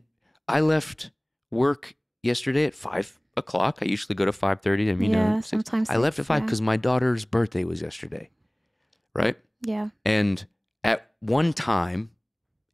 I left work yesterday at five o'clock. I usually go to 5.30. I mean, yeah. uh, six. Sometimes I left six, at five yeah. because my daughter's birthday was yesterday, right? Yeah. And at one time,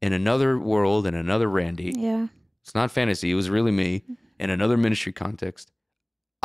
in another world, in another Randy, Yeah. it's not fantasy, it was really me in another ministry context.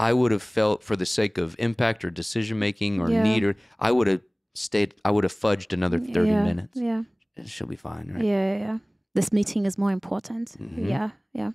I would have felt for the sake of impact or decision making or Yeah. need or I would have stayed. I would have fudged another thirty yeah, minutes. Yeah. She'll be fine, right? Yeah, yeah, yeah. This meeting is more important. Mhm. Yeah, yeah,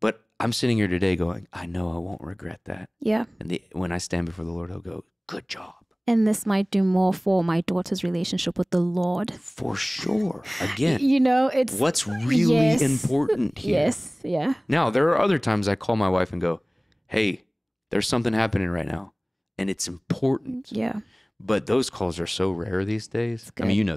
But I'm sitting here today going, I know I won't regret that. yeah. And the, when I stand before the Lord, He'll go, "Good job." And this might do more for my daughter's relationship with the Lord. For sure. Again, You know, it's what's really Yes. important here? yes, yeah, Now, there are other times I call my wife and go, Hey, there's something happening right now, and it's important. yeah, But those calls are so rare these days. I mean, you know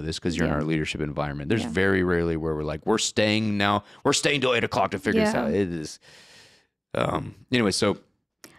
this because you're Yeah. in our leadership environment. There's Yeah. very rarely where we're like, we're staying now, we're staying till eight o'clock to figure this out. It is. Um. Anyway, so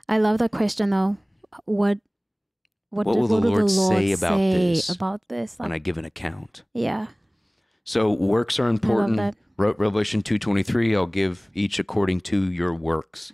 I love that question though. What what, What will the what Lord the Lord say about say this about this? when I give an account, yeah, so works are important. Revelation two twenty three. I'll give each according to your works.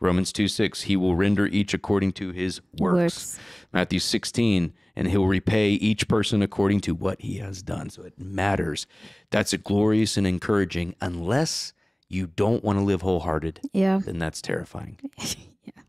Romans two six. He will render each according to his works. Works. Matthew 16, and he'll repay each person according to what he has done. So it matters. That's a glorious and encouraging, unless you don't want to live wholehearted, Yeah. then that's terrifying. Yeah.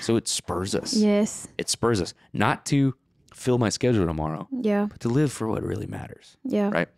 So it spurs us. yes. It spurs us not to fill my schedule tomorrow, Yeah. but to live for what really matters. Yeah. Right.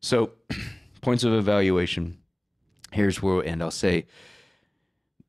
So, points of evaluation. Here's where, and I'll say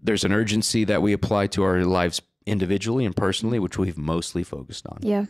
there's an urgency that we apply to our lives individually and personally, which we've mostly focused on. Yeah.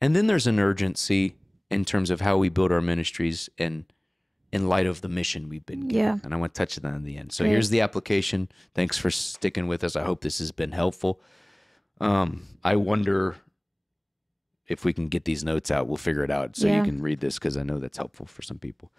And then there's an urgency in terms of how we build our ministries and in light of the mission we've been given. Yeah. And I want to touch on that in the end. So Great. here's the application. Thanks for sticking with us. I hope this has been helpful. Um, I wonder if we can get these notes out. We'll figure it out so Yeah. you can read this because I know that's helpful for some people.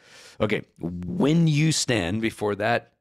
Okay. When you stand before that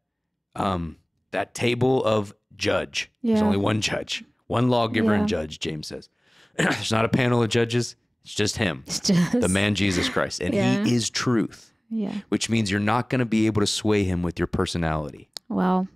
um, that table of judge, Yeah. there's only one judge, one lawgiver Yeah. and judge, James says. There's not a panel of judges. It's just him, It's just the man Jesus Christ. And Yeah. he is truth, Yeah. which means you're not going to be able to sway him with your personality, Wow.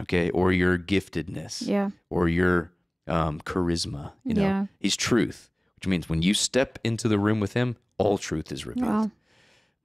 okay, or your giftedness Yeah. or your um, charisma. You know, Yeah. he's truth, which means when you step into the room with him, all truth is revealed. Wow.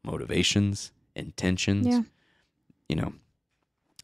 Motivations, intentions, Yeah. you know.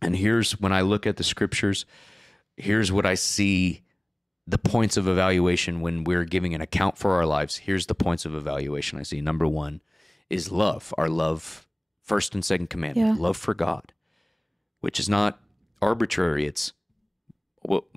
And here's when I look at the scriptures, here's what I see the points of evaluation when we're giving an account for our lives. Here's the points of evaluation I see. Number one is love, our love, first and second commandment, Yeah. love for God, which is not arbitrary. It's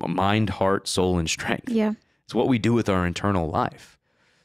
mind, heart, soul, and strength. Yeah. It's what we do with our internal life.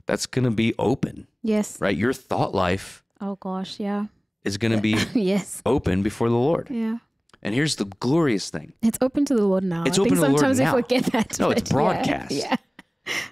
That's going to be open, Yes. right? Your thought life Oh gosh. Yeah. is going to be yes. open before the Lord. Yeah. And here's the glorious thing. It's open to the Lord now. It's I open to the Lord sometimes now. we forget that. No, it's but yeah, broadcast. Yeah.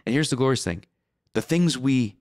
And here's the glorious thing. The things we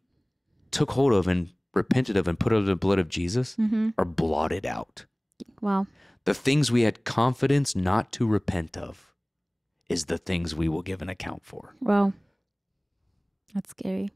took hold of and repented of and put under the blood of Jesus Mm-hmm. are blotted out. Wow. The things we had confidence not to repent of is the things we will give an account for. Wow. That's scary.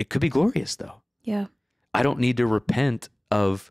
It could be glorious though. Yeah. I don't need to repent of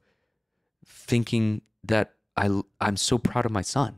thinking that I I'm so proud of my son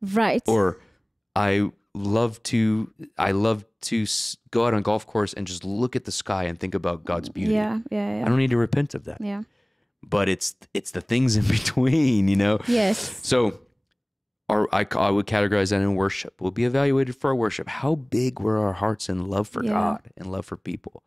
Right. or I love to I love to go out on a golf course and just look at the sky and think about God's beauty. Yeah. Yeah. I don't need to repent of that. Yeah. But it's it's the things in between, you know. Yes. So our I, I would categorize that in worship. We'll be evaluated for our worship. How big were our hearts in love for Yeah. God and love for people?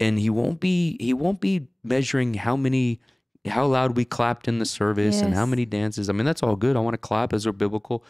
And he won't be he won't be measuring how many how loud we clapped in the service and how many dances. I mean, that's all good. I want to clap as we're biblical.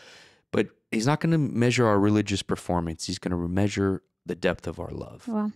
But he's not going to measure our religious performance. He's going to measure the depth of our love. Wow.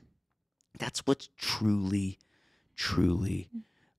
That's what's truly, truly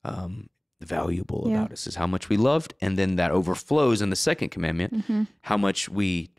um, valuable Yeah. about us is how much we loved, and then that overflows in the second commandment. Mm-hmm. How much we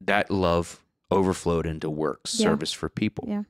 that love overflowed into works, Yeah. service for people. Yeah.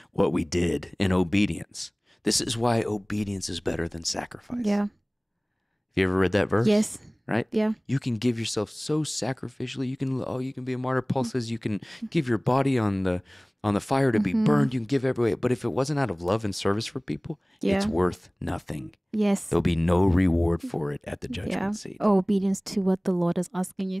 What we did in obedience. This is why obedience is better than sacrifice. Yeah. Have you ever read that verse? Yes. Right? Yeah. You can give yourself so sacrificially. You can oh, you can be a martyr. Paul Mm. says you can give your body on the on the fire to be Mhm. burned. You can give every way. But if it wasn't out of love and service for people, it's worth nothing. Yes. There'll be no reward for it at the judgment yeah. seat. Obedience to what the Lord is asking you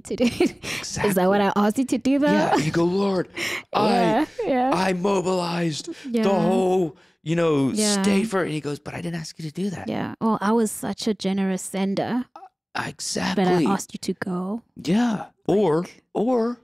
to do. Exactly. Is that what I asked you to do though? Yeah, you go, Lord. yeah. I yeah. I mobilized yeah. the whole, you know, Yeah. state for it. And he goes, but I didn't ask you to do that. Yeah. Oh, I was such a generous sender, uh, Exactly. but I asked you to go. yeah. Or or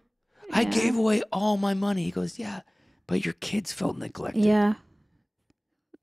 I gave away all my money. He goes, yeah, but your kids felt neglected. Yeah.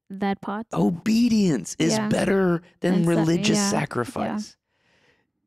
That part. Obedience is Yeah. better than sa- religious yeah, sacrifice.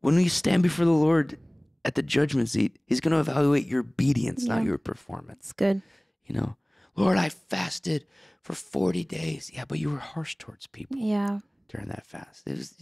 When we stand before the Lord at the judgment seat, He's going to evaluate your obedience, not your performance. It's good. You know, Lord, I fasted for 40 days. Yeah, but you were harsh towards people Yeah. during that fast. It was,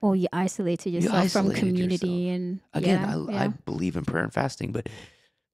well, you isolated You yourself from isolated community and again, yeah, I, yeah. I believe in prayer and fasting, but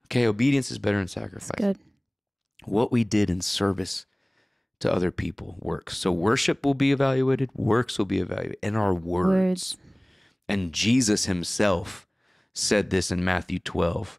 okay, obedience is better than sacrifice. good. What we did in service to other people works. So worship will be evaluated, works will be evaluated, and our words. Words. And Jesus himself said this in Matthew 12.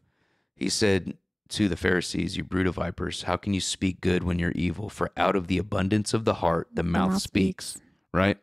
He said to the Pharisees, You brood of vipers, how can you speak good when you're evil? For out of the abundance of the heart, the mouth, mouth speaks. speaks. Right?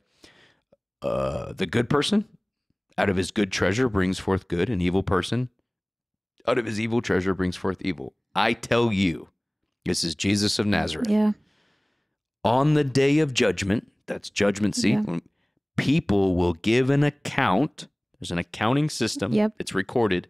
Uh, the good person, out of his good treasure, brings forth good. An evil person, out of his evil treasure, brings forth evil. I tell you, this is Jesus of Nazareth Yeah. on the day of judgment, that's judgment seat, Yeah. people will give an account. There's an accounting system. Yep. It's recorded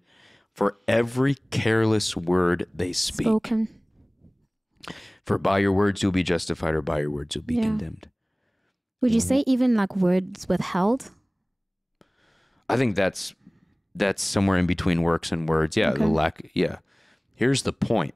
for every careless word they speak. Spoken. For by your words you'll be justified, or by your words you'll be Yeah. condemned. Would you Mhm. say even like words withheld? I think that's that's somewhere in between works and words. Yeah, the lack. Yeah. Here's the point.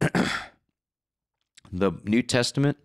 the New Testament,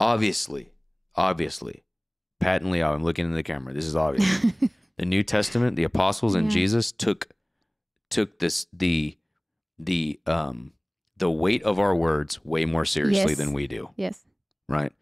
obviously, obviously, patently, I'm looking in the camera. This is obvious. the New Testament, the apostles and Yeah. Jesus took took this the the um the weight of our words way more seriously Yes. than we do yes. right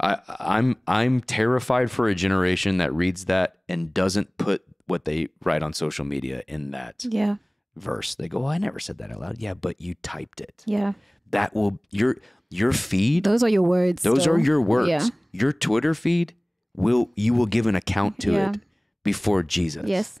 i i'm i'm terrified for a generation that reads that and doesn't put what they write on social media in that Yeah. verse they go oh, i never said that out loud yeah but you typed it Yeah. that will your your feed Those are your words. those are your words Yeah. your twitter feed will you will give an account to Yeah. it before jesus Yes.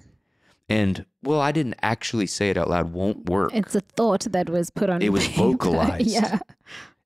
And well i didn't actually say it out loud won't work It's a thought that was put on It was paper. vocalized. yeah.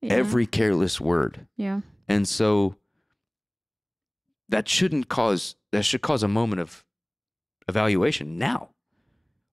yeah. every careless word Yeah. And so that shouldn't cause that should cause a moment of evaluation now.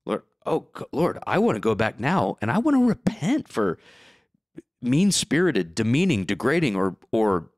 Lord, oh Lord, I want to go back now and I want to repent for mean-spirited, demeaning, degrading or or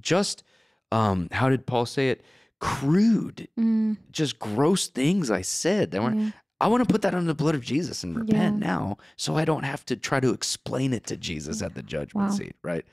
just um how did Paul say it? Crude, Mm, just gross things I said. I want yeah. I want to put that under the blood of Jesus and repent Yeah. now so I don't have to try to explain it to Jesus at the judgment Wow. seat, right?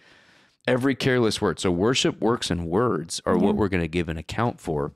Every careless word. So worship, works, and words are what we're going to give an account for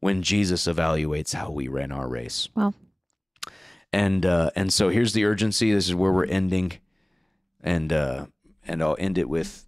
when Jesus evaluates how we ran our race. Wow. And uh, and so here's the urgency. This is where we're ending, and uh, and I'll end it with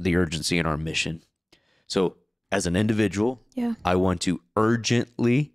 the urgency in our mission. So as an individual, Yeah. I want to urgently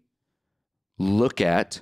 look at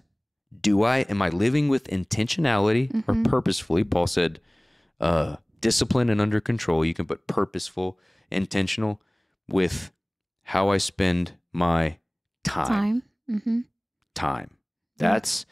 do I am I living with intentionality or Mhm. purposefully? Paul said uh discipline and under control. You can put purposeful, intentional with how I spend my time. Time. Mm-hmm. Time. That's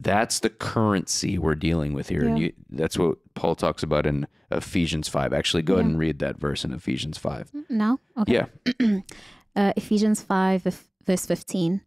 that's the currency we're dealing with here. And you, that's what Paul talks about in Ephesians 5. Actually, go ahead and read that verse in Ephesians 5. Now? Okay. Yeah. uh, Ephesians 5, verse 15.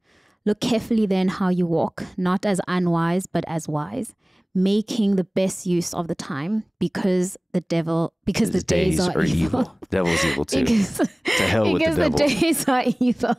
Look carefully then how you walk, not as unwise, but as wise, making the best use of the time because the devil, because the His days, are, evil. Devil's evil too. Because, To hell with the because the, days are evil.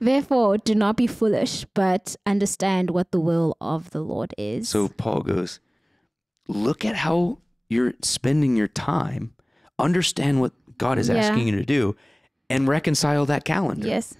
Therefore, do not be foolish, but understand what the will of the Lord is. So Paul goes, look at how you're spending your time, understand what God is Yeah. asking you to do, and reconcile that calendar. yes,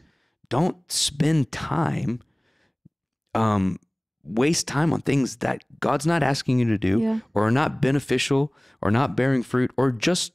Don't spend time, um, waste time on things that God's not asking you to do, Yeah. or are not beneficial, or not bearing fruit, or just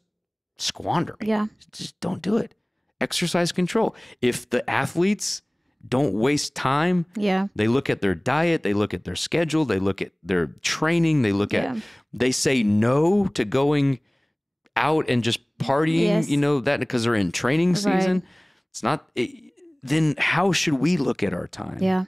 squander. it. yeah, Just don't do it. Exercise control. If the athletes don't waste time yeah, they look at their diet, they look at their schedule, they look at their training, they look Yeah. at they say no to going out and just partying, Yes. you know, that because they're in training Right. season. It's not it, then how should we look at our time? yeah.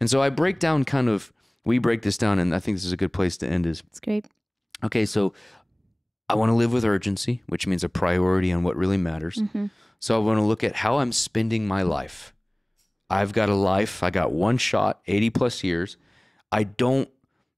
And so I break down kind of we break this down and I think this is a good place to end is It's great. okay, so I want to live with urgency, which means a priority on what really matters. hmm So I want to look at how I'm spending my life. I've got a life, I got one shot, 80 plus years. I don't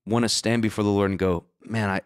want to stand before the Lord and go, man, I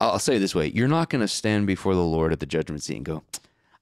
I'll say it this way: you're not going to stand before the Lord at the judgment seat and go,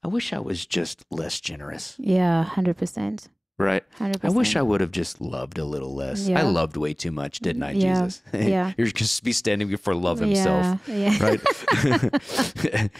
"I wish I was just less generous." Yeah, hundred percent. Right? Hundred I wish I would have just loved a little less. I loved way too much, didn't I, Yeah. Jesus? Yeah. You're just be standing before love himself. Yeah. yeah. right?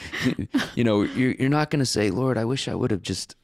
you know, you're, you're not going to say, Lord, I wish I would have just,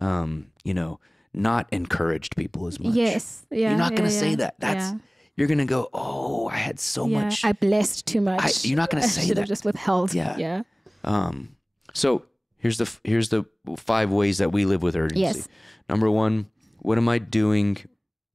um, you know, not encouraged people as much. Yes. Yeah. You're not going to say yeah, that. That's, yeah. you're going to go, oh, I had so yeah. much. I blessed too much. you're not gonna I say have that. just withheld. Yeah. Yeah. um, so here's the, here's the five ways that we live with urgency. Yes. Number one, what am I doing?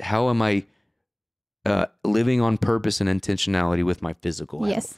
How am I uh, living on purpose and intentionality with my physical health? Yes.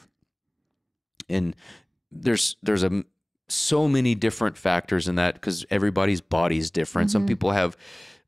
and there's there's a so many different factors in that because everybody's body is different. Some Mhm. people have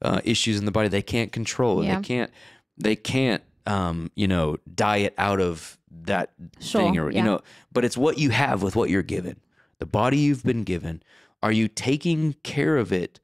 uh, issues in the body they can't control. Yeah. They can't they can't um, you know diet out of that Sure, thing or yeah. you know. But it's what you have with what you're given. The body you've been given. Are you taking care of it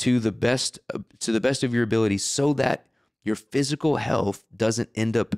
to the best to the best of your ability so that your physical health doesn't end up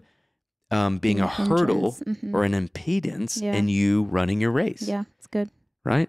um, being a hurdle Hindrance, mhm. or an impedance Yeah. in you running your race. Yeah. It's good. Right.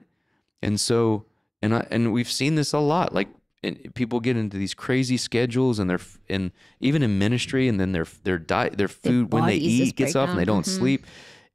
And so, and I, and we've seen this a lot. Like and people get into these crazy schedules and they're and even in ministry and then their their diet, their food when they eat gets off and they don't Mhm. sleep.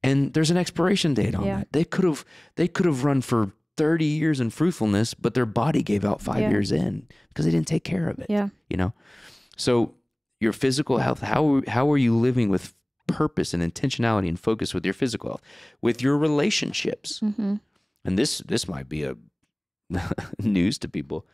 And there's an expiration date on Yeah. that. They could have they could have run for 30 years in fruitfulness, but their body gave out five Yeah. years in because they didn't take care of it Yeah. you know so your physical health how how are you living with purpose and intentionality and focus with your physical health with your relationships Mm-hmm. and this this might be a news to people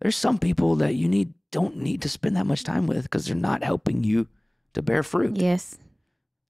there's some people that you need don't need to spend that much time with because they're not helping you to bear fruit Yes.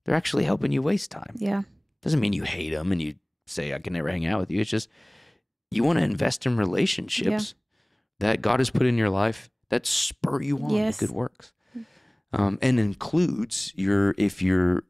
they're actually helping you waste time Yeah. doesn't mean you hate them and you say i can never hang out with you it's just you want to invest in relationships that god has put in your life that spur you on Yes. to good works um, and includes your if you're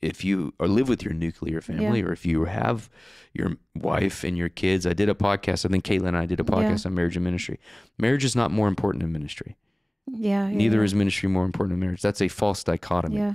if you or live with your nuclear family or if you have your wife and your kids i did a podcast i think caitlin and i did a Yeah. podcast on marriage and ministry marriage is not more important than ministry Yeah. yeah, neither yeah. is ministry more important than marriage that's a false dichotomy Yeah.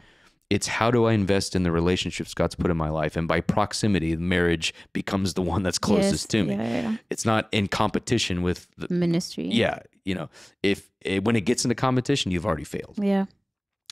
It's how do I invest in the relationships God's put in my life? And by proximity, marriage becomes the one that's closest Yes. to me. Yeah, yeah. It's not in competition with the, Ministry. yeah, you know, if it, when it gets into competition, you've already failed. Yeah.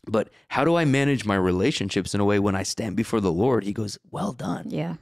But how do I manage my relationships in a way when I stand before the Lord? He goes, Well done. Yeah.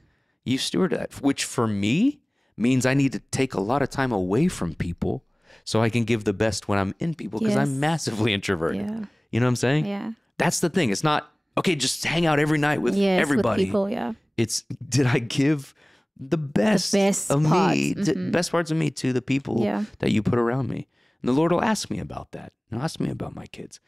You steward that, which for me means I need to take a lot of time away from people so I can give the best when I'm in people because Yes. I'm massively introverted. Yeah. You know what I'm saying? Yeah. That's the thing. It's not, okay, just hang out every night with yes. everybody. With people. Yeah. it's did I give the best, best of parts, me, to, mhm. best parts of me to the people Yeah. that you put around me? And the Lord will ask me about that. And ask me about my kids.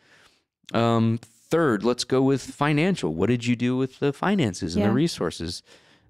Um, third, let's go with financial. What did you do with the finances and Yeah. the resources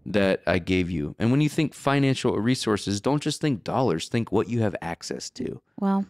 that I gave you? And when you think financial resources, don't just think dollars. Think what you have access to. Well.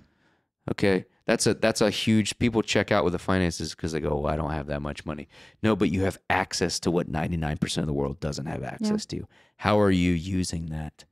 Okay, that's a that's a huge. People check out with the finances because they go, well, "I don't have that much money." No, but you have access to what ninety nine percent of the world doesn't have access to. How are you using that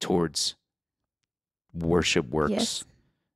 towards worship works Yes.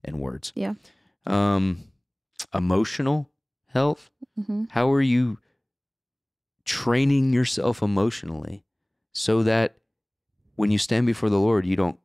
and words? Yeah. Um, emotional health. hmm How are you training yourself emotionally so that when you stand before the Lord, you don't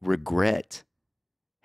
regret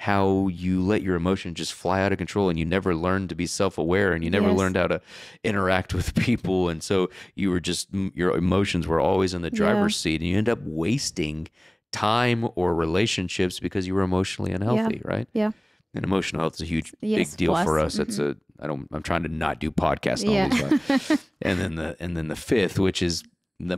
how you let your emotions just fly out of control and you never learned to be self-aware and you never Yes. learned how to interact with people and so you were just your emotions were always in the Yeah. driver's seat and you end up wasting time or relationships because you were emotionally unhealthy right Yeah. and emotional health is a huge Yes, big deal for was. us it's a i don't i'm trying to not do podcasts on all these but- Yeah. and then the and then the fifth, which is the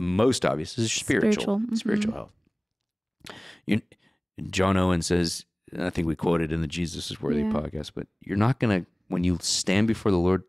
most obvious, is spiritual Spiritual, spiritual, mhm. health. You, John Owen says, I think we quoted in the Jesus is Worthy Yeah. podcast, but you're not gonna when you stand before the Lord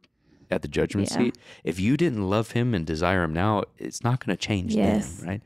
at the judgment Yeah. seat, if you didn't love Him and desire Him now, it's not gonna change Yes. then, right?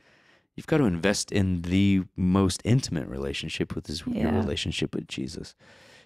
You've got to invest in the most intimate relationship with his, your relationship with Jesus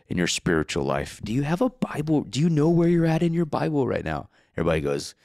in your spiritual life. Do you have a Bible? Do you know where you're at in your Bible right now? Everybody goes,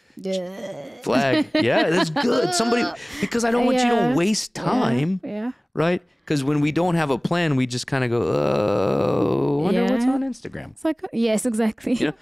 flag. yeah, that's good. Somebody, because I don't want you to waste time, Yeah. Right? Because when we don't have a plan, we just kind of go, oh, wonder what's on Instagram. It's like yes, exactly. You know,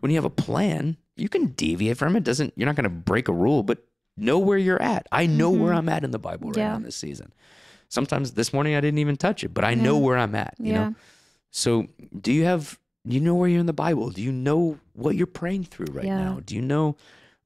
when you have a plan, you can deviate from it. Doesn't you're not going to break a rule, but know where you're at. I know where I'm at in the Bible right Mm-hmm. Yeah. now in this season. Sometimes this morning I didn't even touch it, but I know where I'm at. You Yeah. know. So do you have? You know where you're in the Bible? Do you know what you're praying through right Yeah. now? Do you know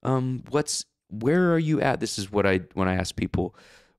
um, what's where are you at? This is what I when I ask people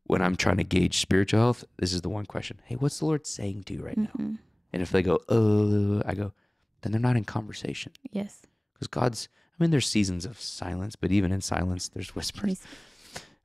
when I'm trying to gauge spiritual health. This is the one question. Hey, what's the Lord saying to you right now? Mhm. And if they go, oh, I go, then they're not in conversation Yes. because God's. I mean, there's seasons of silence, but even in silence, there's whispers.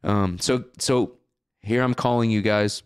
Um, so, so here I'm calling you guys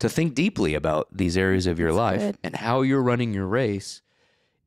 to think deeply about these areas of your That's life good. and how you're running your race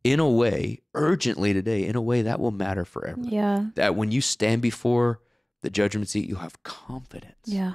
in a way, urgently today, in a way that will matter forever. Yeah. That when you stand before the judgment seat, you'll have confidence Yeah.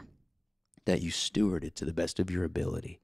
that you stewarded to the best of your ability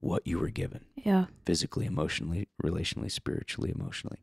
what you were given Yeah. physically, emotionally, relationally, spiritually, emotionally.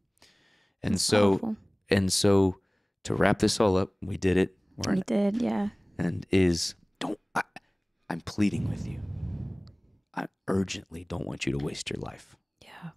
And That's so, powerful. and so to wrap this all up, we did it. We did. Yeah. and is don't I, I'm pleading with you. I urgently don't want you to waste your life. Yeah.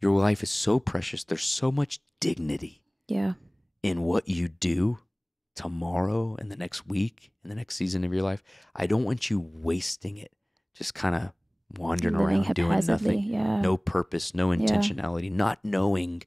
Your life is so precious. There's so much dignity Yeah. in what you do tomorrow and the next week and the next season of your life. I don't want you wasting it just kind of wandering Living around doing nothing. Yeah. No purpose, no intentionality, not knowing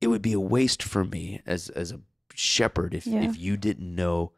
it would be a waste for me as as a shepherd if Yeah. if you didn't know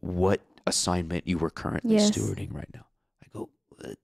what assignment you were currently Yes. stewarding right now. I go uh,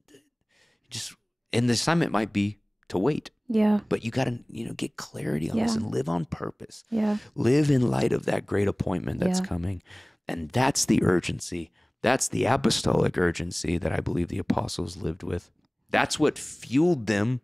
just and the assignment might be to wait, Yeah. but you got to, you know, get clarity on this and live on purpose. Yeah. Live in light of that great appointment that's Yeah. coming. And that's the urgency. That's the apostolic urgency that I believe the apostles lived with. That's what fueled them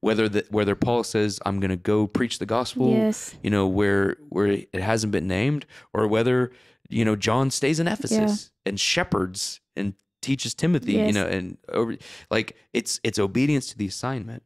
whether the, whether Paul says I'm going to go preach the gospel, Yes. you know, where where it hasn't been named or whether, you know, John stays in Ephesus and shepherds and teaches Timothy, you know, and over like it's it's obedience to the assignment.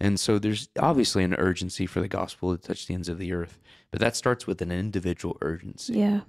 And so there's obviously an urgency for the gospel to touch the ends of the earth, but that starts with an individual urgency. Yeah.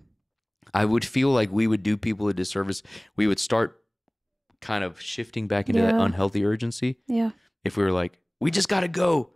I would feel like we would do people a disservice. We would start kind of shifting back into that unhealthy urgency Yeah. if we were like, we just got to go.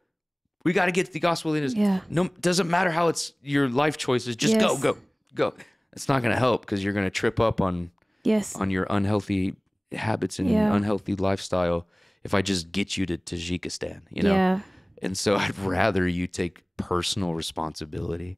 We got to get the gospel in us. Yeah. No, doesn't matter how it's your life choices. Just go, Yes. go, go. It's not going to help because you're going to trip up on Yes. on your unhealthy habits and Yeah. unhealthy lifestyle. If I just get you to Tajikistan, you know, Yeah. and so I'd rather you take personal responsibility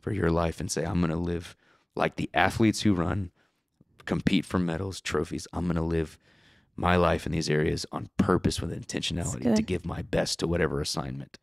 for your life and say, I'm going to live like the athletes who run, compete for medals, trophies. I'm going to live my life in these areas on purpose with intentionality to give my best to whatever assignment.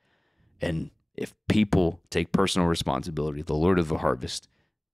And if people take personal responsibility, the Lord of the harvest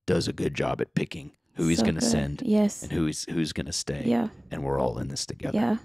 does a good job at picking who he's going to send Yes. and who's who's going to stay. Yeah. And we're all in this together. Yeah.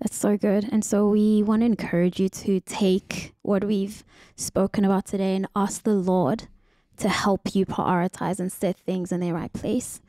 That's so good. And so we want to encourage you to take what we've spoken about today and ask the Lord to help you prioritize and set things in their right place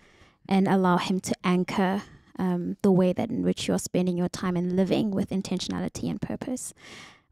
and allow Him to anchor um, the way that in which you're spending your time and living with intentionality and purpose.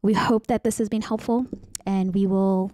We hope that this has been helpful and we will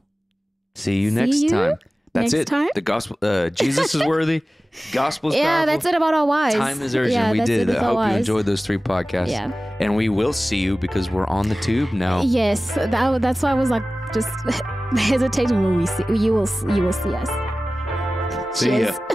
See you See next you time. That's next it. time. The gospel uh, Jesus is worthy. Gospel's Yeah, powerful. that's it about all wives. Time is urgent. Yeah, we did. it I hope you enjoyed those three podcasts. Yeah. And we will see you because we're on the tube now. Yes, that, that's why I was like just hesitating when we see you will you will see us. See ya.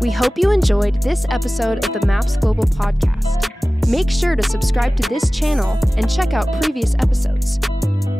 We hope you enjoyed this episode of the Maps Global podcast. Make sure to subscribe to this channel and check out previous episodes.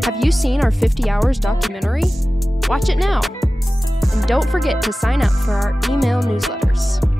Have you seen our 50 Hours documentary? Watch it now. And don't forget to sign up for our email newsletters.